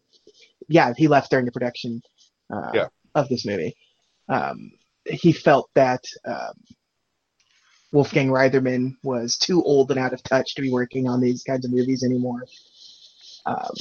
yeah, he left during the production uh, Yeah. of this movie. Um, he felt that um, Wolfgang Reitherman was too old and out of touch to be working on these kinds of movies anymore. Um,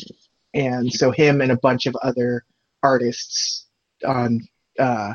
and so him and a bunch of other artists on uh,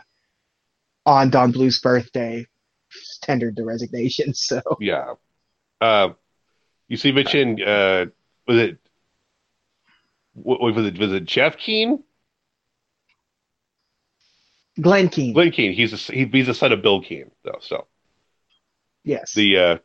on Don Bluth's birthday tendered the resignation. So Yeah. Uh, you see, mentioned uh, was it what was it? Was it Jeff Keen? Glen Keane, Glen Keane. He's a, he, he's the son of Bill Keane, though. So yes, the uh,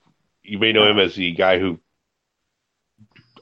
you may know him as the guy who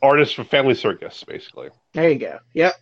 artist for Family Circus, basically. There you go. Yep.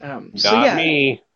Um, Not so yeah, me.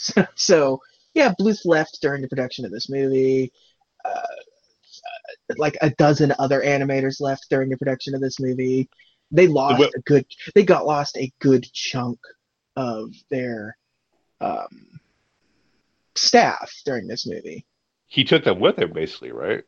So, so yeah, Bluth left during the production of this movie. Uh, uh, like a dozen other animators left during the production of this movie. They lost a good. They got lost a good chunk of their um, staff during this movie. He took them with him, basically, right?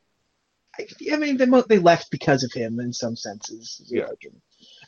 I, I mean, they they left because of him in some senses. Yeah. And-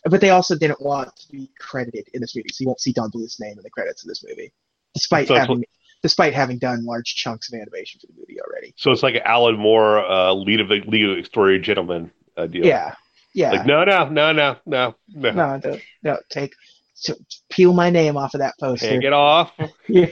but they also didn't want to be credited in this movie, so you won't see Don Bluth's name in the credits of this movie, despite So having despite having done large chunks of animation for the movie already. So it's like an Alan Moore, uh, lead of the League of Extraordinary Gentlemen uh, deal. Yeah, yeah. Like no, no, no, no, no, no. no, don't, no, take so, peel my name off of that poster. Take it off. Yeah.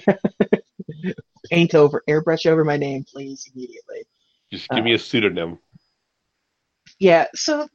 Paint over, airbrush over my name, please, immediately. Just give me a pseudonym. Yeah, so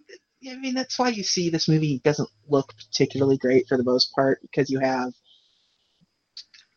I mean that's why you see this movie doesn't look particularly great for the most part because you have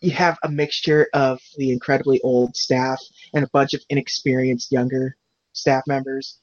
you have a mixture of the incredibly old staff and a bunch of inexperienced younger staff members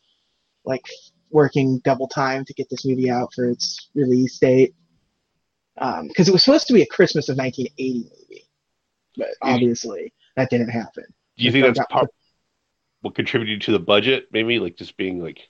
like working double time to get this movie out for its release date um, because it was supposed to be a Christmas of 1980 movie but obviously that didn't happen Do you think that's part what contributed to the budget? Maybe like just being like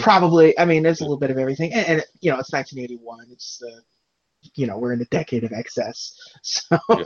Probably. I mean, there's a little bit of everything, and, and you know, it's 1981. It's the, you know, we're in a decade of excess. So, Yeah.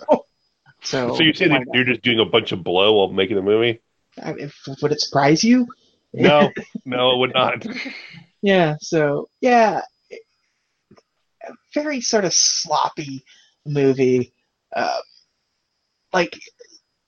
so. so you're saying that you're just doing a bunch of blow while making the movie? I mean, would it surprise you? No, no, it would not. Yeah. So yeah, a very sort of sloppy movie. Um, like,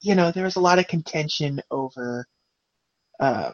you know, there was a lot of contention over um,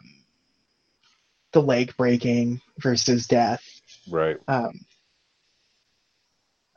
the leg breaking versus death. Right. um,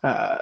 uh,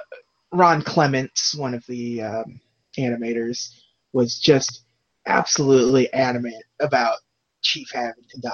Ron Clements, one of the um, animators, was just absolutely adamant about Chief having to die,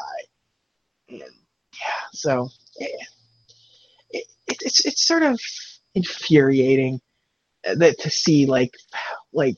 and yeah, so it, it, it's it's sort of infuriating that to see like like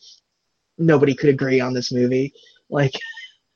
nobody could agree on this movie, like.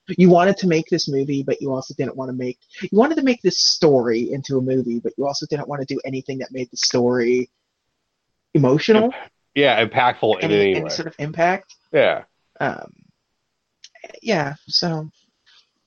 You wanted to make this movie, but you also didn't want to make you wanted to make this story into a movie, but you also didn't want to do anything that made the story emotional Yeah, impactful in any, any sort of impact. Yeah. Um, yeah, so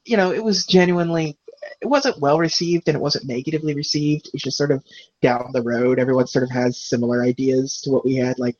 you know, it was genuinely it wasn't well received and it wasn't negatively received. It was just sort of down the road. Everyone sort of has similar ideas to what we had. Like,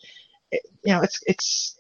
it, you know, it's it's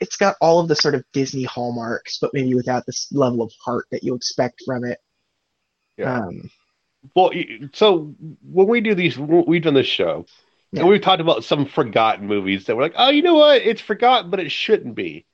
it's got all of the sort of Disney hallmarks, but maybe without this level of heart that you expect from it. Yeah. Um, Well, so when we do these, we've done this show, Yeah. and we've talked about some forgotten movies that we're like, oh, you know what? It's forgotten, but it shouldn't be.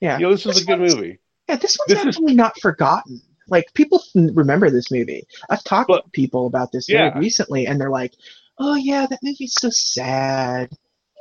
yeah. You know, this is a good movie. Yeah, this one's This is- not forgotten. Like people remember this movie. I've talked But- to people about this very Yeah. recently, and they're like, "Oh yeah, that movie's so sad."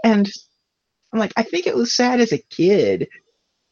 And I'm like, I think it was sad as a kid,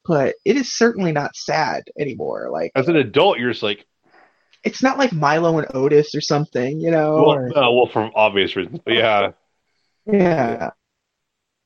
but it is certainly not sad anymore. Like As an adult, you're just like, it's not like Milo and Otis or something, you know. well, or- no, well, for obvious reasons, but yeah, yeah.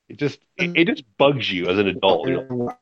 it just it, it just bugs you as an adult. You're like,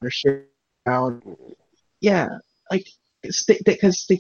Yeah, like because they because they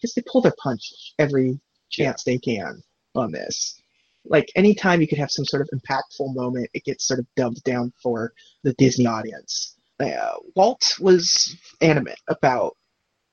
because they pull their punch every chance they can on this. Like anytime you could have some sort of impactful moment, it gets sort of dumbed down for the Disney audience. Uh, Walt was animate about,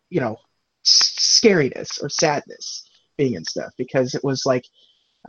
you know, scariness or sadness being in stuff because it was like,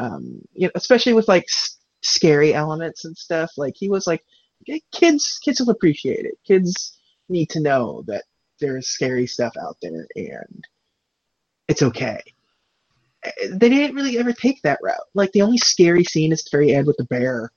um, you know, especially with like s- scary elements and stuff. Like he was like, "Eh, kids, kids will appreciate it. Kids need to know that there's scary stuff out there and it's okay. They didn't really ever take that route. Like the only scary scene is the very end with the bear,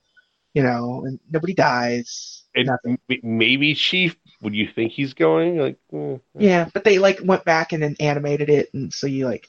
you know, and nobody dies. and nothing. maybe Chief, would you think he's going? Like, mm, Yeah, but they like went back and then animated it, and so you like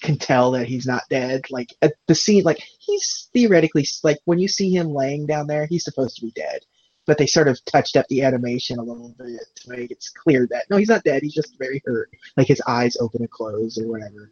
can tell that he's not dead. Like at the scene, like he's theoretically like when you see him laying down there, he's supposed to be dead. But they sort of touched up the animation a little bit to make it clear that no, he's not dead. He's just very hurt. Like his eyes open and close or whatever.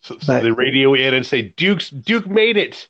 So, so But- the radio in and say, Duke's Duke made it,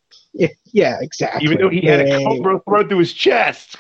Yeah, exactly. even though he had a cobra thrown through his chest.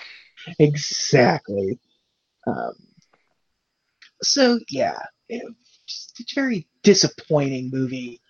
Exactly. Um, so yeah, it, just a very disappointing movie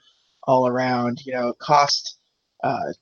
all around. You know, it cost, uh,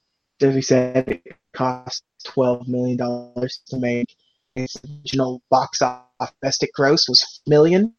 as we said, it cost twelve million dollars to make. Its original box office domestic gross was million,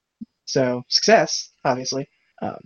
so success, obviously. Um,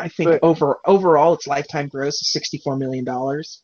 I think But- over overall, its lifetime gross is sixty-four million dollars,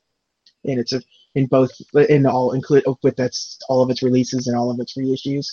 and it's a in both in all include with that's all of its releases and all of its reissues.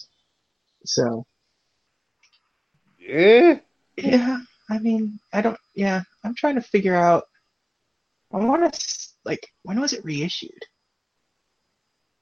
So Eh, yeah, I mean, I don't. Yeah, I'm trying to figure out. I want to like when was it reissued?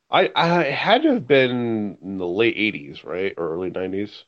I, I had to have been in the late '80s, right, or early '90s.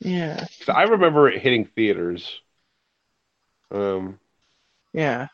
Yeah. I remember it hitting theaters, um, yeah,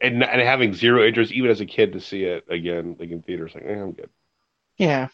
and and having zero interest even as a kid to see it again, like in theaters. Like, eh, I'm good. yeah,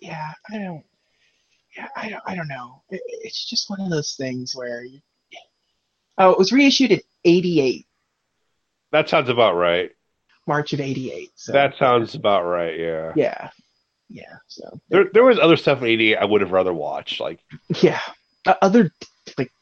yeah. I don't. Yeah, I don't. I don't know. It, it's just one of those things where. You, oh, it was reissued in '88, That sounds about right. March of '88. So That sounds about right. Yeah. yeah, yeah. So There there was other stuff in '88 I would have rather watched. Like, Yeah, Uh, other like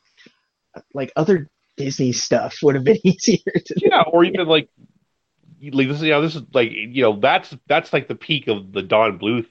like other Disney stuff would have been easier to. yeah, or even like, like this. You know, this is like you know that's that's like the peak of the Don Bluth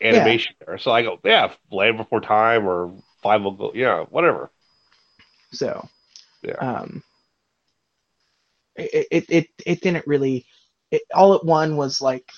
animation there. So I go, yeah, Land Before Time or Fievel Go, yeah, whatever. So, Yeah. um, it it it, it didn't really. It, all it won was like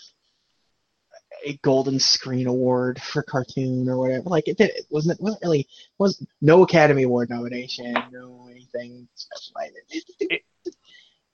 a golden screen award for cartoon or whatever. Like it, did, it wasn't it wasn't really was no Academy Award nomination, no anything special. It, it, it,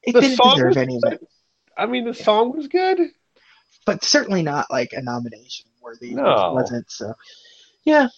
it, didn't deserve any of it, I mean, the song was good. but certainly not like a nomination worthy. No. It wasn't. So, yeah,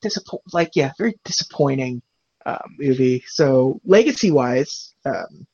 disappoint. Like yeah, very disappointing uh, movie. So legacy wise, um,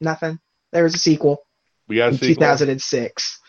nothing. There was a sequel We got a in sequel. 2006,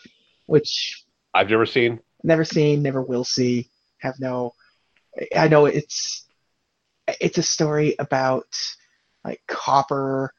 which I've never seen. never seen, never will see. Have no. I know it's it's a story about like copper.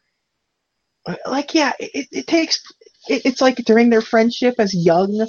Like yeah, it, it takes it, it's like during their friendship as young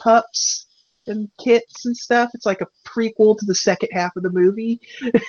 pups and kits and stuff. It's like a prequel to the second half of the movie.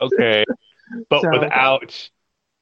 Okay, but So- without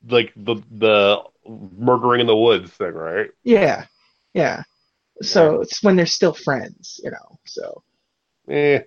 like the the murdering in the woods thing, right? Yeah, yeah. So it's when they're still friends, you know. So Eh,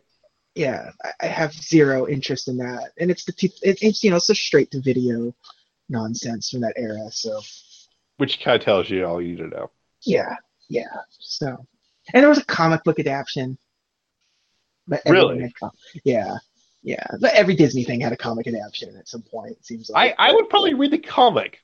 yeah, I, I have zero interest in that, and it's the it, it's you know it's a straight to video nonsense from that era. So which kind of tells you all you need to know. yeah, yeah. So and there was a comic book adaptation. But Really? com- yeah, yeah. But every Disney thing had a comic adaptation at some point. It seems I like I would probably read the comic.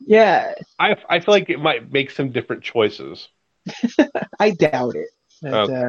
yeah. I I feel like it might make some different choices. I doubt it. But, Okay.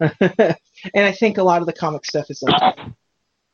uh, and I think a lot of the comic stuff is like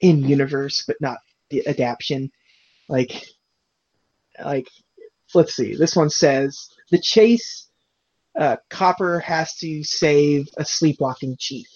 in universe, but not the adaptation. Like, like let's see. This one says the chase uh, Copper has to save a sleepwalking chief.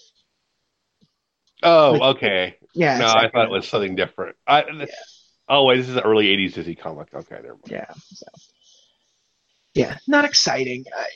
Oh, Like- okay. Yeah. No, it's I thought it was something different. I, Oh, wait, this is an early '80s Disney comic. Okay, there. mind. Yeah. So, yeah, not exciting. I,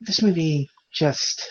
this movie just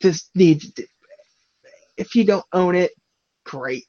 this needs. If you don't own it, great.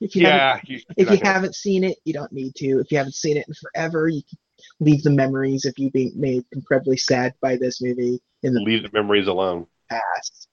If you haven't, Yeah, you, if you haven't seen it, you don't need to. If you haven't seen it in forever, you can leave the memories of you being made incredibly sad by this movie in the leave the memories alone. past.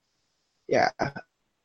Yeah.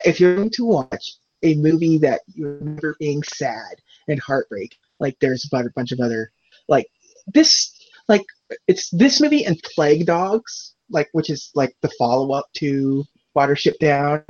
If you're going to watch a movie that you remember being sad and heartbreak, like there's about a bunch of other like this like it's this movie and Plague Dogs, like which is like the follow up to Watership Down,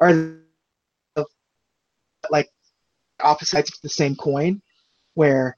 are like opposite sides of the same coin, where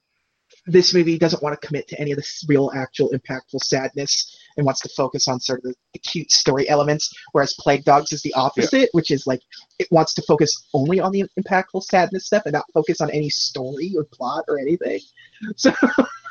this movie doesn't want to commit to any of the real, actual, impactful sadness and wants to focus on sort of the, the cute story elements, whereas Plague Dogs is the opposite, which is like it wants to focus only on the impactful sadness stuff and not focus on any story or plot or anything. So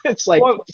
it's like Well,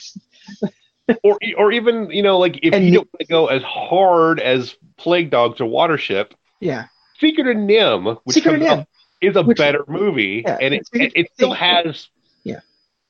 or or even you know like if And you don't want to go as hard as Plague Dogs or Watership, yeah, Secret of NIMH, which Secret of NIMH. up, is a Which- better movie, Yeah, and it, it, it still has Yeah.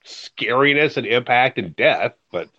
scariness and impact and death, but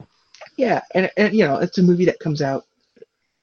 Yeah, and, and you know, it's a movie that comes out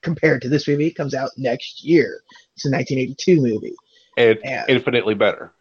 compared to this movie, it comes out next year. It's a 1982 movie. and, Yeah. infinitely better.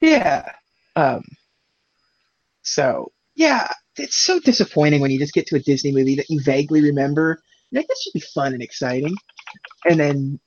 Yeah. Um so yeah, it's so disappointing when you just get to a Disney movie that you vaguely remember. Like, this should be fun and exciting. And then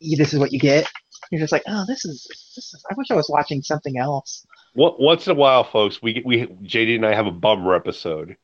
you, this is what you get. You're just like, oh, this is, this is I wish I was watching something else. What once in a while, folks, we we JD and I have a bummer episode,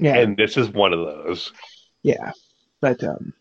Yeah. and this is one of those. Yeah, but um,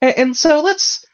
and, and so let's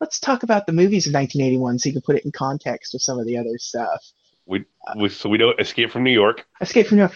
let's talk about the movies of 1981, so you can put it in context with some of the other stuff. We, so we know Escape from New York, Escape from New York,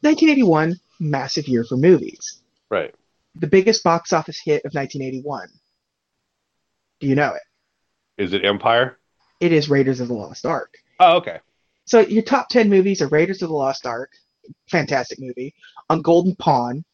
1981, massive year for movies. right? The biggest box office hit of 1981. Do you know it? Is it Empire? It is Raiders of the Lost Ark. Oh, okay. So your top 10 movies are Raiders of the Lost Ark, fantastic movie. On Golden Pond,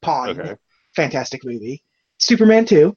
Pond, Okay. fantastic movie. Superman 2,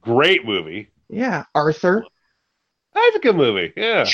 Great movie. yeah. Arthur, That's a good movie. Yeah.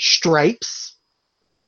Stripes,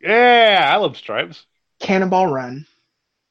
Yeah, I love Stripes. Cannonball Run.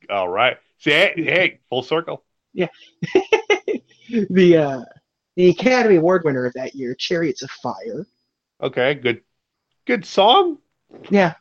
All right. See, hey, hey, full circle. Yeah. the uh, the Academy Award winner of that year, Chariots of Fire. Okay, good, good song. Yeah,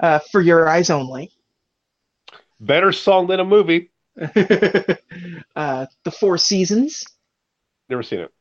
uh, for your eyes only. Better song than a movie. uh, the Four Seasons. Never seen it.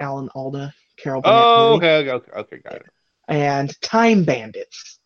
Alan Alda, Carol Burnett Oh, movie. okay, okay, okay, got it. And Time Bandits.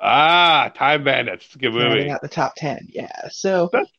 Ah, Time Bandits, good movie. out the top ten. Yeah, so That's-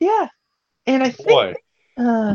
yeah, and I think Boy, uh,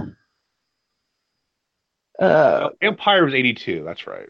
uh, Empire was eighty-two. That's right.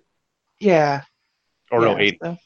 yeah, Or no, yeah, 80, so-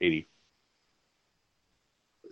80.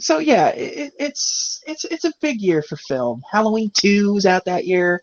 so yeah, it, it's it's it's a big year for film. Halloween two was out that year.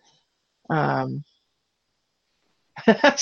Um, I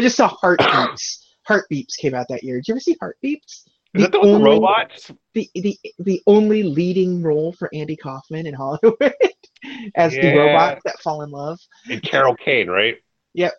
just saw Heartbeeps. Heartbeeps came out that year. Did you ever see Heartbeeps? Is that the with the robots? The, the the only leading role for Andy Kaufman in Hollywood as the Yeah. robots that fall in love. And Carol Kane, right? Yep.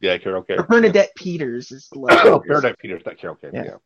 Yeah, Carol Kane. Or Bernadette Peters is the Oh. Bernadette Peters, not Carol Kane. Yeah. Yeah.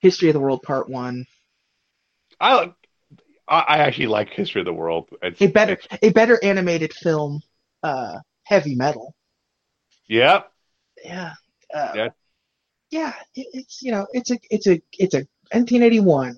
History of the World Part One. I, I actually like History of the World. It's, A better a better animated film. Uh, heavy metal. Yeah. Yeah. Uh, Yeah. Yeah. It, it's you know it's a it's a it's a 1981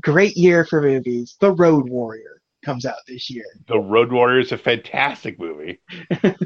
great year for movies. The Road Warrior comes out this year. The Road Warrior is a fantastic movie. Probably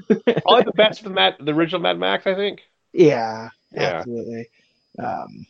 the best of the Mad, the original Mad Max, I think. Yeah, Yeah. absolutely. Um,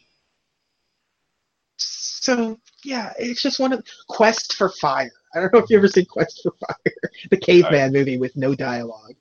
so yeah, it's just one of Quest for Fire. I don't know if you ever seen Quest for Fire, the caveman movie with no dialogue.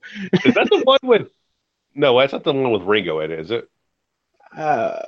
Is that the one with? No, that's not the one with Ringo in it, is it? Uh,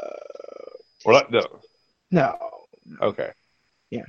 not? No. no, Okay. Yeah,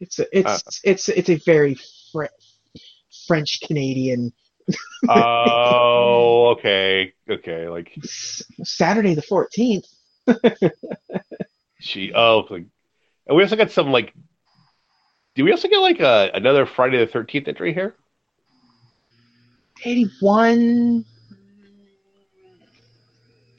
it's a, it's Uh. it's it's a very Fre- French Canadian Oh, okay, okay. Like Saturday the fourteenth. she. Oh, like, and we also got some like Do we also get like a, another Friday the Thirteenth entry here? 81.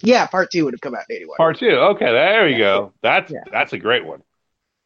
Yeah, part two would have come out in 81. Part two. Okay, there we go. That's Yeah. that's a great one.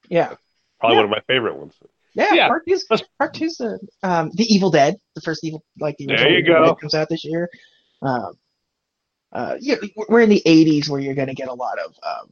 yeah. Probably Yeah. one of my favorite ones. Yeah, Yeah. part two's part two's the um the Evil Dead, the first Evil like the There you Evil go. Dead comes out this year. Um, uh, yeah, we're in the '80s where you're going to get a lot of um,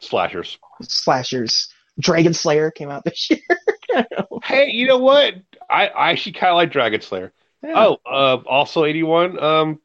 Slashers. slashers. Dragon Slayer came out this year. Hey, you know what? I, I actually kind of like Dragon Slayer. Yeah. Oh, uh, also eighty one. Um,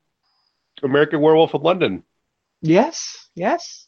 American Werewolf in London. yes, yes,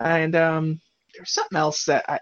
and um, there's something else that I.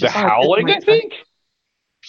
The Howling, I think.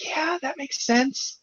Yeah, that makes sense.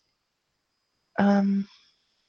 Um,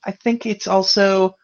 I think it's also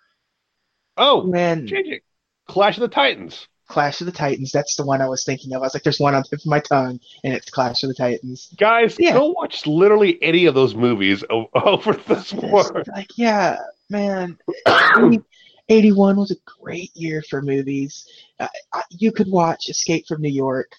Oh, man. changing. Clash of the Titans. Clash of the Titans. That's the one I was thinking of. I was like, there's one on the tip of my tongue, and it's Clash of the Titans. Guys, Yeah. go watch literally any of those movies over this one. Like, yeah, man. 80 81 was a great year for movies. Uh, you could watch Escape from New York.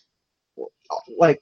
Like,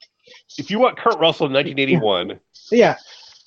If you want Kurt Russell in 1981, yeah,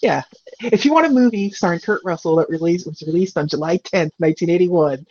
yeah. If you want a movie starring Kurt Russell that released was released on July 10th, 1981,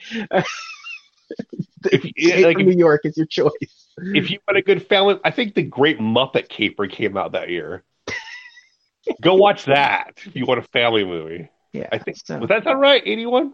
If Escape like, from New York is your choice. if you want a good family, I think the Great Muppet Caper came out that year. Go watch that if you want a family movie. Yeah, I think so. was that sound right? 81?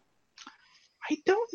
I don't.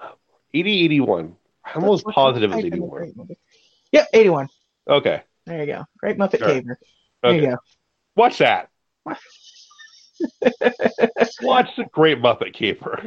I, 80, 81. I'm almost positive it's 81. Yep, 81. Okay. There you go. Great Muppet right. Caper. There Okay. you go. Watch that. Watch the Great Muppet Caper.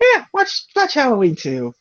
Yeah, watch watch Halloween 2.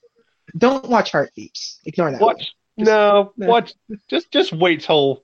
Don't watch Heartbeeps. Ignore that. Watch Just- no, no. watch just just wait till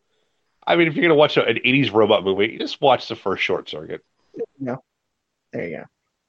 I mean if you're gonna watch a- an 80s robot movie, just watch the first short circuit. one. There you go.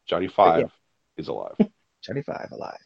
Johnny Five is alive. Johnny Five alive.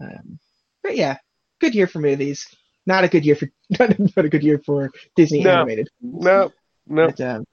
Um, but yeah, good year for movies. Not a good year for not, a good year for Disney No. animated. No, no. But, um,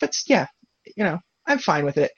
but yeah, you know, I'm fine with it.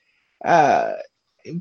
Uh,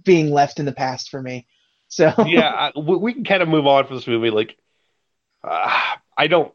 being left in the past for me. So yeah, I, we, we can kind of move on from this movie. Like, uh, I don't,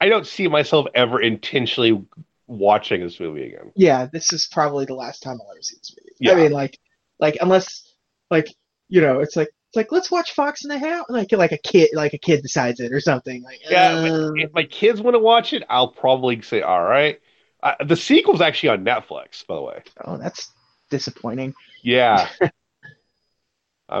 I don't see myself ever intentionally watching this movie again. yeah, this is probably the last time I'll ever see this movie. Yeah. I mean, like, like unless, like, you know, it's like it's like let's watch Fox and the Hound, like like a kid, like a kid decides it or something. Like, Yeah, uh, If my kids want to watch it, I'll probably say, all right. Uh, the sequel's actually on Netflix, by the way. oh, that's disappointing. Yeah. I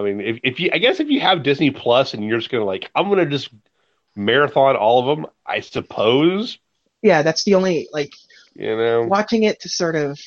mean, if, if you, I guess if you have Disney Plus and you're just gonna like, I'm gonna just marathon all of them, I suppose. Yeah, that's the only like You know, watching it to sort of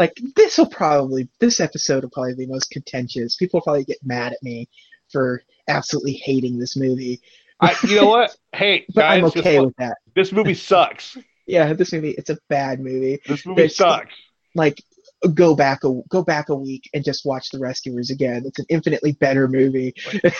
like this will probably this episode will probably be most contentious. People will probably get mad at me for absolutely hating this movie, I, you know what? Hey, but guys, I'm okay what? with that. this movie sucks. Yeah, this movie it's a bad movie. This movie sucks. Like go back a go back a week and just watch The Rescuers again. It's an infinitely better movie.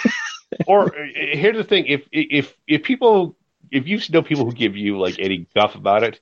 Or uh, here's the thing: if if if people, if you know people who give you like any guff about it,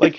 like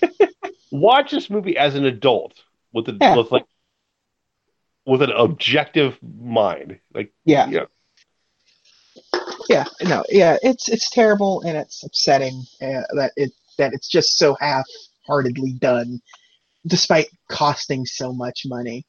watch this movie as an adult with a Yeah. with like with an objective mind. Like, Yeah. yeah, Yeah, no, yeah, it's it's terrible and it's upsetting uh, that it that it's just so half-heartedly done, despite costing so much money.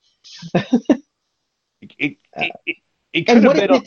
it it, it, it, it and what it a-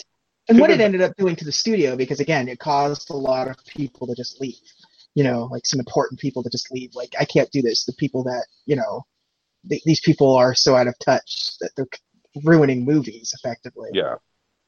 and what it ended up doing to the studio because again it caused a lot of people to just leave you know like some important people to just leave like i can't do this the people that you know th- these people are so out of touch that they're ruining movies effectively. Yeah,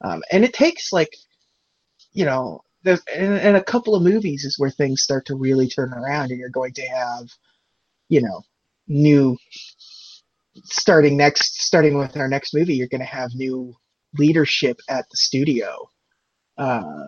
um, and it takes like you know there's in, in a couple of movies is where things start to really turn around and you're going to have you know new starting next starting with our next movie you're going to have new leadership at the studio uh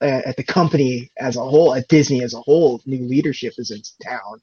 at the company as a whole at disney as a whole new leadership is in town.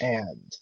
And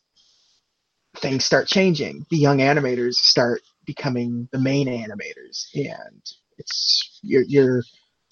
things start changing the young animators start becoming the main animators and it's you're you're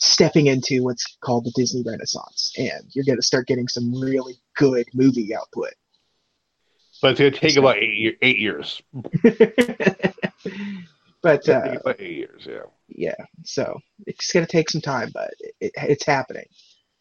stepping into what's called the Disney Renaissance and you're going to start getting some really good movie output. but it's gonna take about eight, year- eight years. but uh, about eight years. Yeah. yeah, so it's going to take some time, but it, it, it's happening.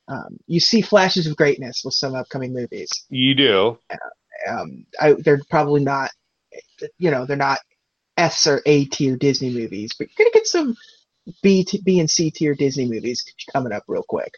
Um, you see flashes of greatness with some upcoming movies. You do. Um, I, they're probably not, you know, they're not S or A tier Disney movies, but you're gonna get some B, t- B and C tier Disney movies coming up real quick.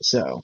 So,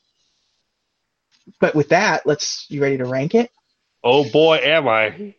but with that, let's. You ready to rank it? Oh boy, am I.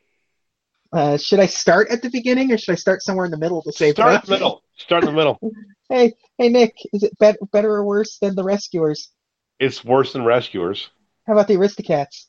Uh, should I start at the beginning or should I start somewhere in the middle to save Start in the middle. Start in the middle. Hey, hey, Nick, is it bet- better or worse than the Rescuers? It's worse than Rescuers. How about the Aristocats?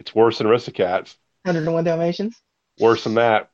It's worse than Aristocats. 101 Dalmatians? Worse than that.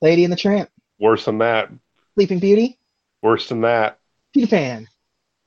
Lady and the Tramp? Worse than that. Sleeping Beauty? Worse than that. Peter Pan?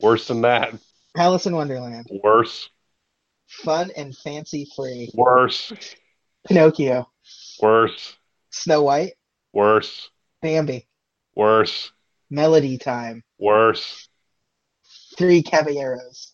Worse than that. Alice in Wonderland? Worse. Fun and fancy free? Worse. Pinocchio? Worse. Snow White? Worse. Bambi? Worse. Melody Time? Worse. Three Caballeros?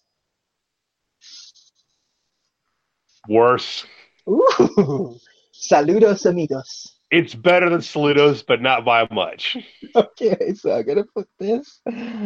Worse. Ooh! Saludos amigos. It's better than Saludos, but not by much. Okay, so I'm gonna put this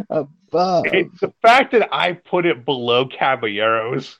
above. It's the fact that I put it below Caballeros.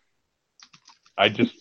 I just,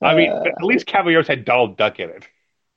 I mean, Uh, at least Caballeros had Donald Duck in it.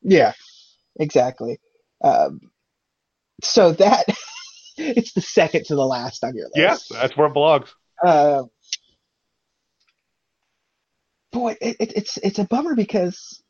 Yeah, exactly. Um, so that it's the second to the last on your list. Yeah, that's where it belongs. Uh, boy, it, it, it's it's a bummer because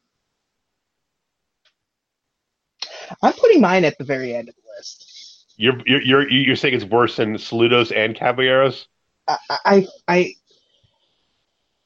I'm putting mine at the very end of the list. You're you're you're, you're saying it's worse than Saludos and Caballeros? I, I, I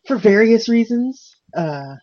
for various reasons, uh,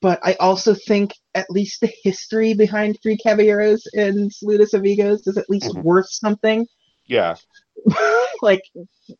but I also think at least the history behind Three Caballeros and Saludos Amigos is at least Mhm. worth something. Yeah, like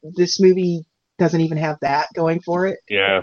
this movie doesn't even have that going for it. yeah.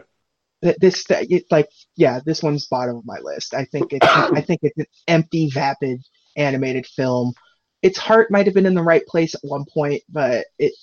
This like yeah, this one's bottom of my list. I think it's I think it's an empty, vapid animated film. Its heart might have been in the right place at one point, but it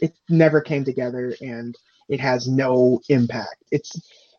it never came together and it has no impact. It's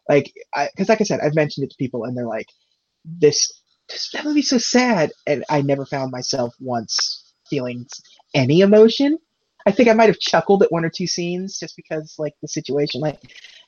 like because like I said, I've mentioned it to people and they're like, this, this that movie's so sad, and I never found myself once feeling any emotion. I think I might have chuckled at one or two scenes just because like the situation, like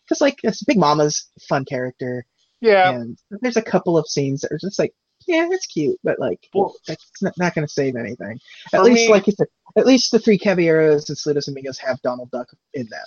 because like it's Big Mama's fun character, Yeah, and there's a couple of scenes that are just like, yeah, it's cute, but like Well- that's not, not going to save anything. At least me- like you said, at least the three Caballeros and Saludos Amigos have Donald Duck in them.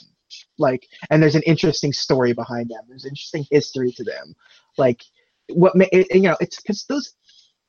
Like, and there's an interesting story behind them. There's interesting history to them. Like, what it, you know, it's because those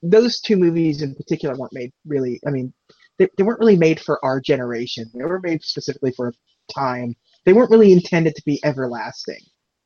those two movies in particular weren't made really. I mean, they, they weren't really made for our generation. They were made specifically for a time. They weren't really intended to be everlasting.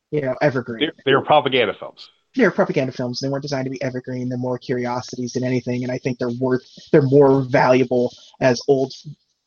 You know, evergreen they're, they're propaganda films. they're propaganda films. They weren't designed to be evergreen. They're more curiosities than anything, and I think they're worth they're more valuable as old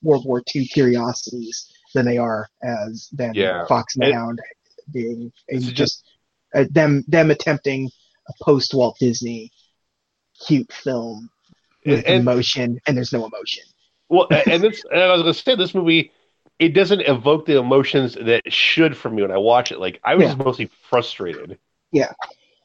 World War II curiosities than they are as than Yeah. Fox and Hound being This just uh, them them attempting a post Walt Disney cute film with And- emotion, and there's no emotion. Well, and this, and I was gonna say, this movie, it doesn't evoke the emotions that it should from me when I watch it. Like I was Yeah. just mostly frustrated.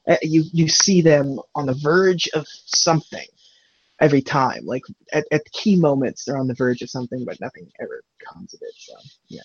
Uh, you you see them on the verge of something every time. Like at, at key moments, they're on the verge of something, but nothing ever comes of it. So yeah,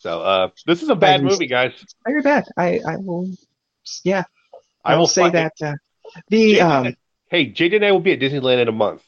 So uh, this is a bad movie, guys. very bad. I I will, yeah, I, I will say that uh, the um Hey, JJ and I will be at Disneyland in a month.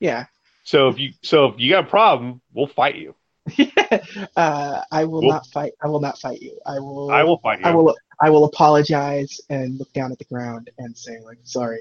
yeah. So if you so if you got a problem, we'll fight you. uh, I will Well- not fight. I will not fight you. I will. I will fight you. I will. I will apologize and look down at the ground and say like, sorry.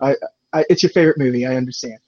I, I, I it's your favorite movie. I understand.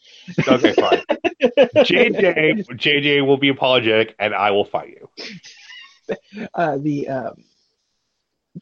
Okay, fine. JJ JJ will be apologetic, and I will fight you. uh, the um,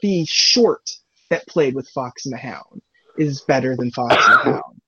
the short that played with Fox and the Hound is better than Fox and the Hound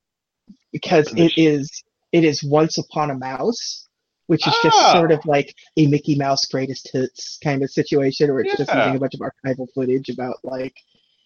because it is it is Once Upon a Mouse, which is just Ah. sort of like a Mickey Mouse greatest hits kind of situation, where it's just using a bunch of archival footage about like,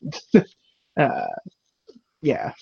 uh, yeah,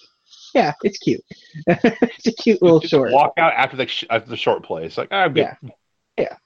yeah, it's cute. it's a cute little Just short. Walk out after the sh- after the short play. It's like ah, I'm good. Yeah. Yeah.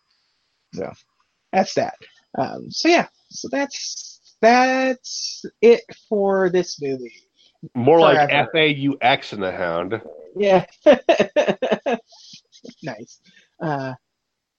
So that's that. Um, so yeah, so that's that's it for this movie. More like Forever. F A U X in the Hound. Yeah, nice. Uh,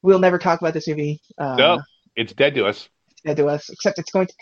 we'll never talk about this movie. Uh, No. It's dead to us. dead to us, except it's going to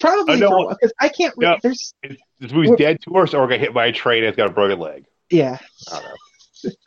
probably I know. for because I can't. Re- No. There's It's, this movie's dead to us, or got hit by a train and it's got a broken leg. yeah, I don't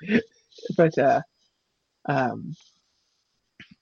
know. but uh, um,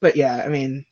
but yeah, I mean,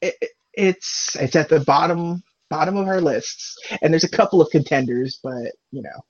it, it- it's it's at the bottom bottom of our lists, and there's a couple of contenders, but you know,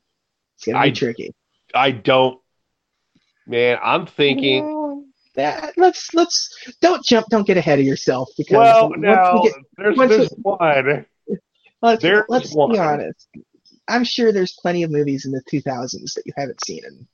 it's gonna be I- tricky. I don't. Man, I'm thinking. That, let's let's don't jump, don't get ahead of yourself because Well, now we get, there's there's one. let's, there's let's one. be honest. I'm sure there's plenty of movies in the 2000s that you haven't seen, in,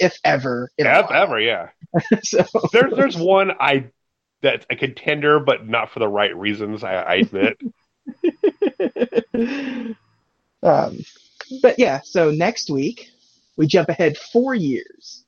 if ever. In a Ever, ever, yeah. so There's there's one I that's a contender, but not for the right reasons. I, I admit. um, but yeah, so next week we jump ahead four years.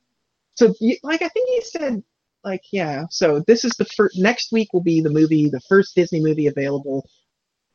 So, like I think you said, like yeah. So this is the first. Next week will be the movie, the first Disney movie available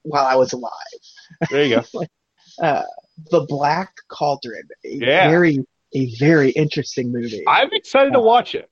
while I was alive. There you go. Uh, the Black Cauldron, a Yeah. very a very interesting movie. I'm excited to watch it.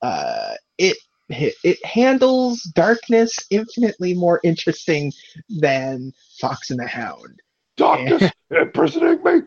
uh, it it handles darkness infinitely more interesting than Fox and the Hound. Darkness impersonating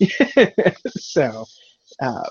me. so, um,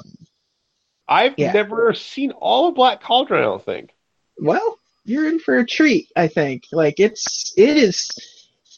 I've Yeah. never seen all of Black Cauldron. I don't think. well, you're in for a treat. I think. Like it's it is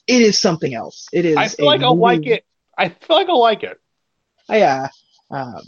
it is something else. It is. I feel like I'll like it. I feel like I'll like it. Yeah, um,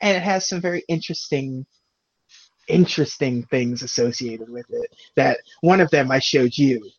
and it has some very interesting interesting things associated with it. That one of them I showed you.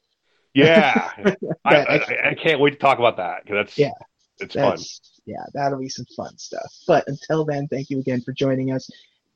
Yeah, I, I, I can't wait to talk about that because that's Yeah. it's fun. Yeah, that'll be some fun stuff. But until then, thank you again for joining us.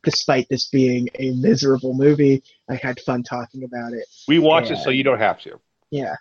Despite this being a miserable movie, I had fun talking about it. We watch it so you don't have to. Yeah.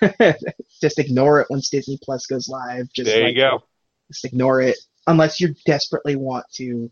just ignore it once Disney Plus goes live. Just There like, you go. Just ignore it unless you desperately want to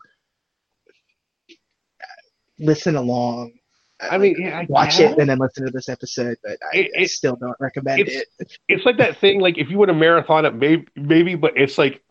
listen along. I mean, yeah, I watch guess. it and then listen to this episode, but I, It- I still don't recommend it's- it. it's like that thing. Like if you want to marathon it, maybe, maybe, but it's like,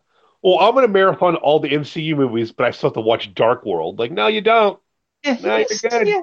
well, I'm going to marathon all the MCU movies, but I still have to watch Dark World. Like, no, you don't. Yeah, No, you're good. yeah,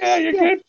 Yeah, you're Yeah. good.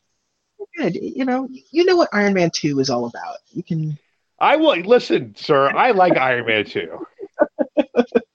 good. You know, you know what Iron Man Two is all about. You can I will listen, sir. I like Iron Man Two.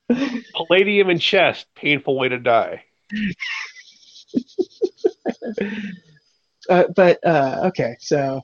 Palladium and chest, painful way to die. uh, but uh, okay, so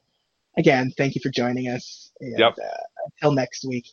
again, thank you for joining us. And, Yep. Uh, until next week,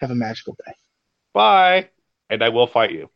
have a magical day. Bye, and I will fight you.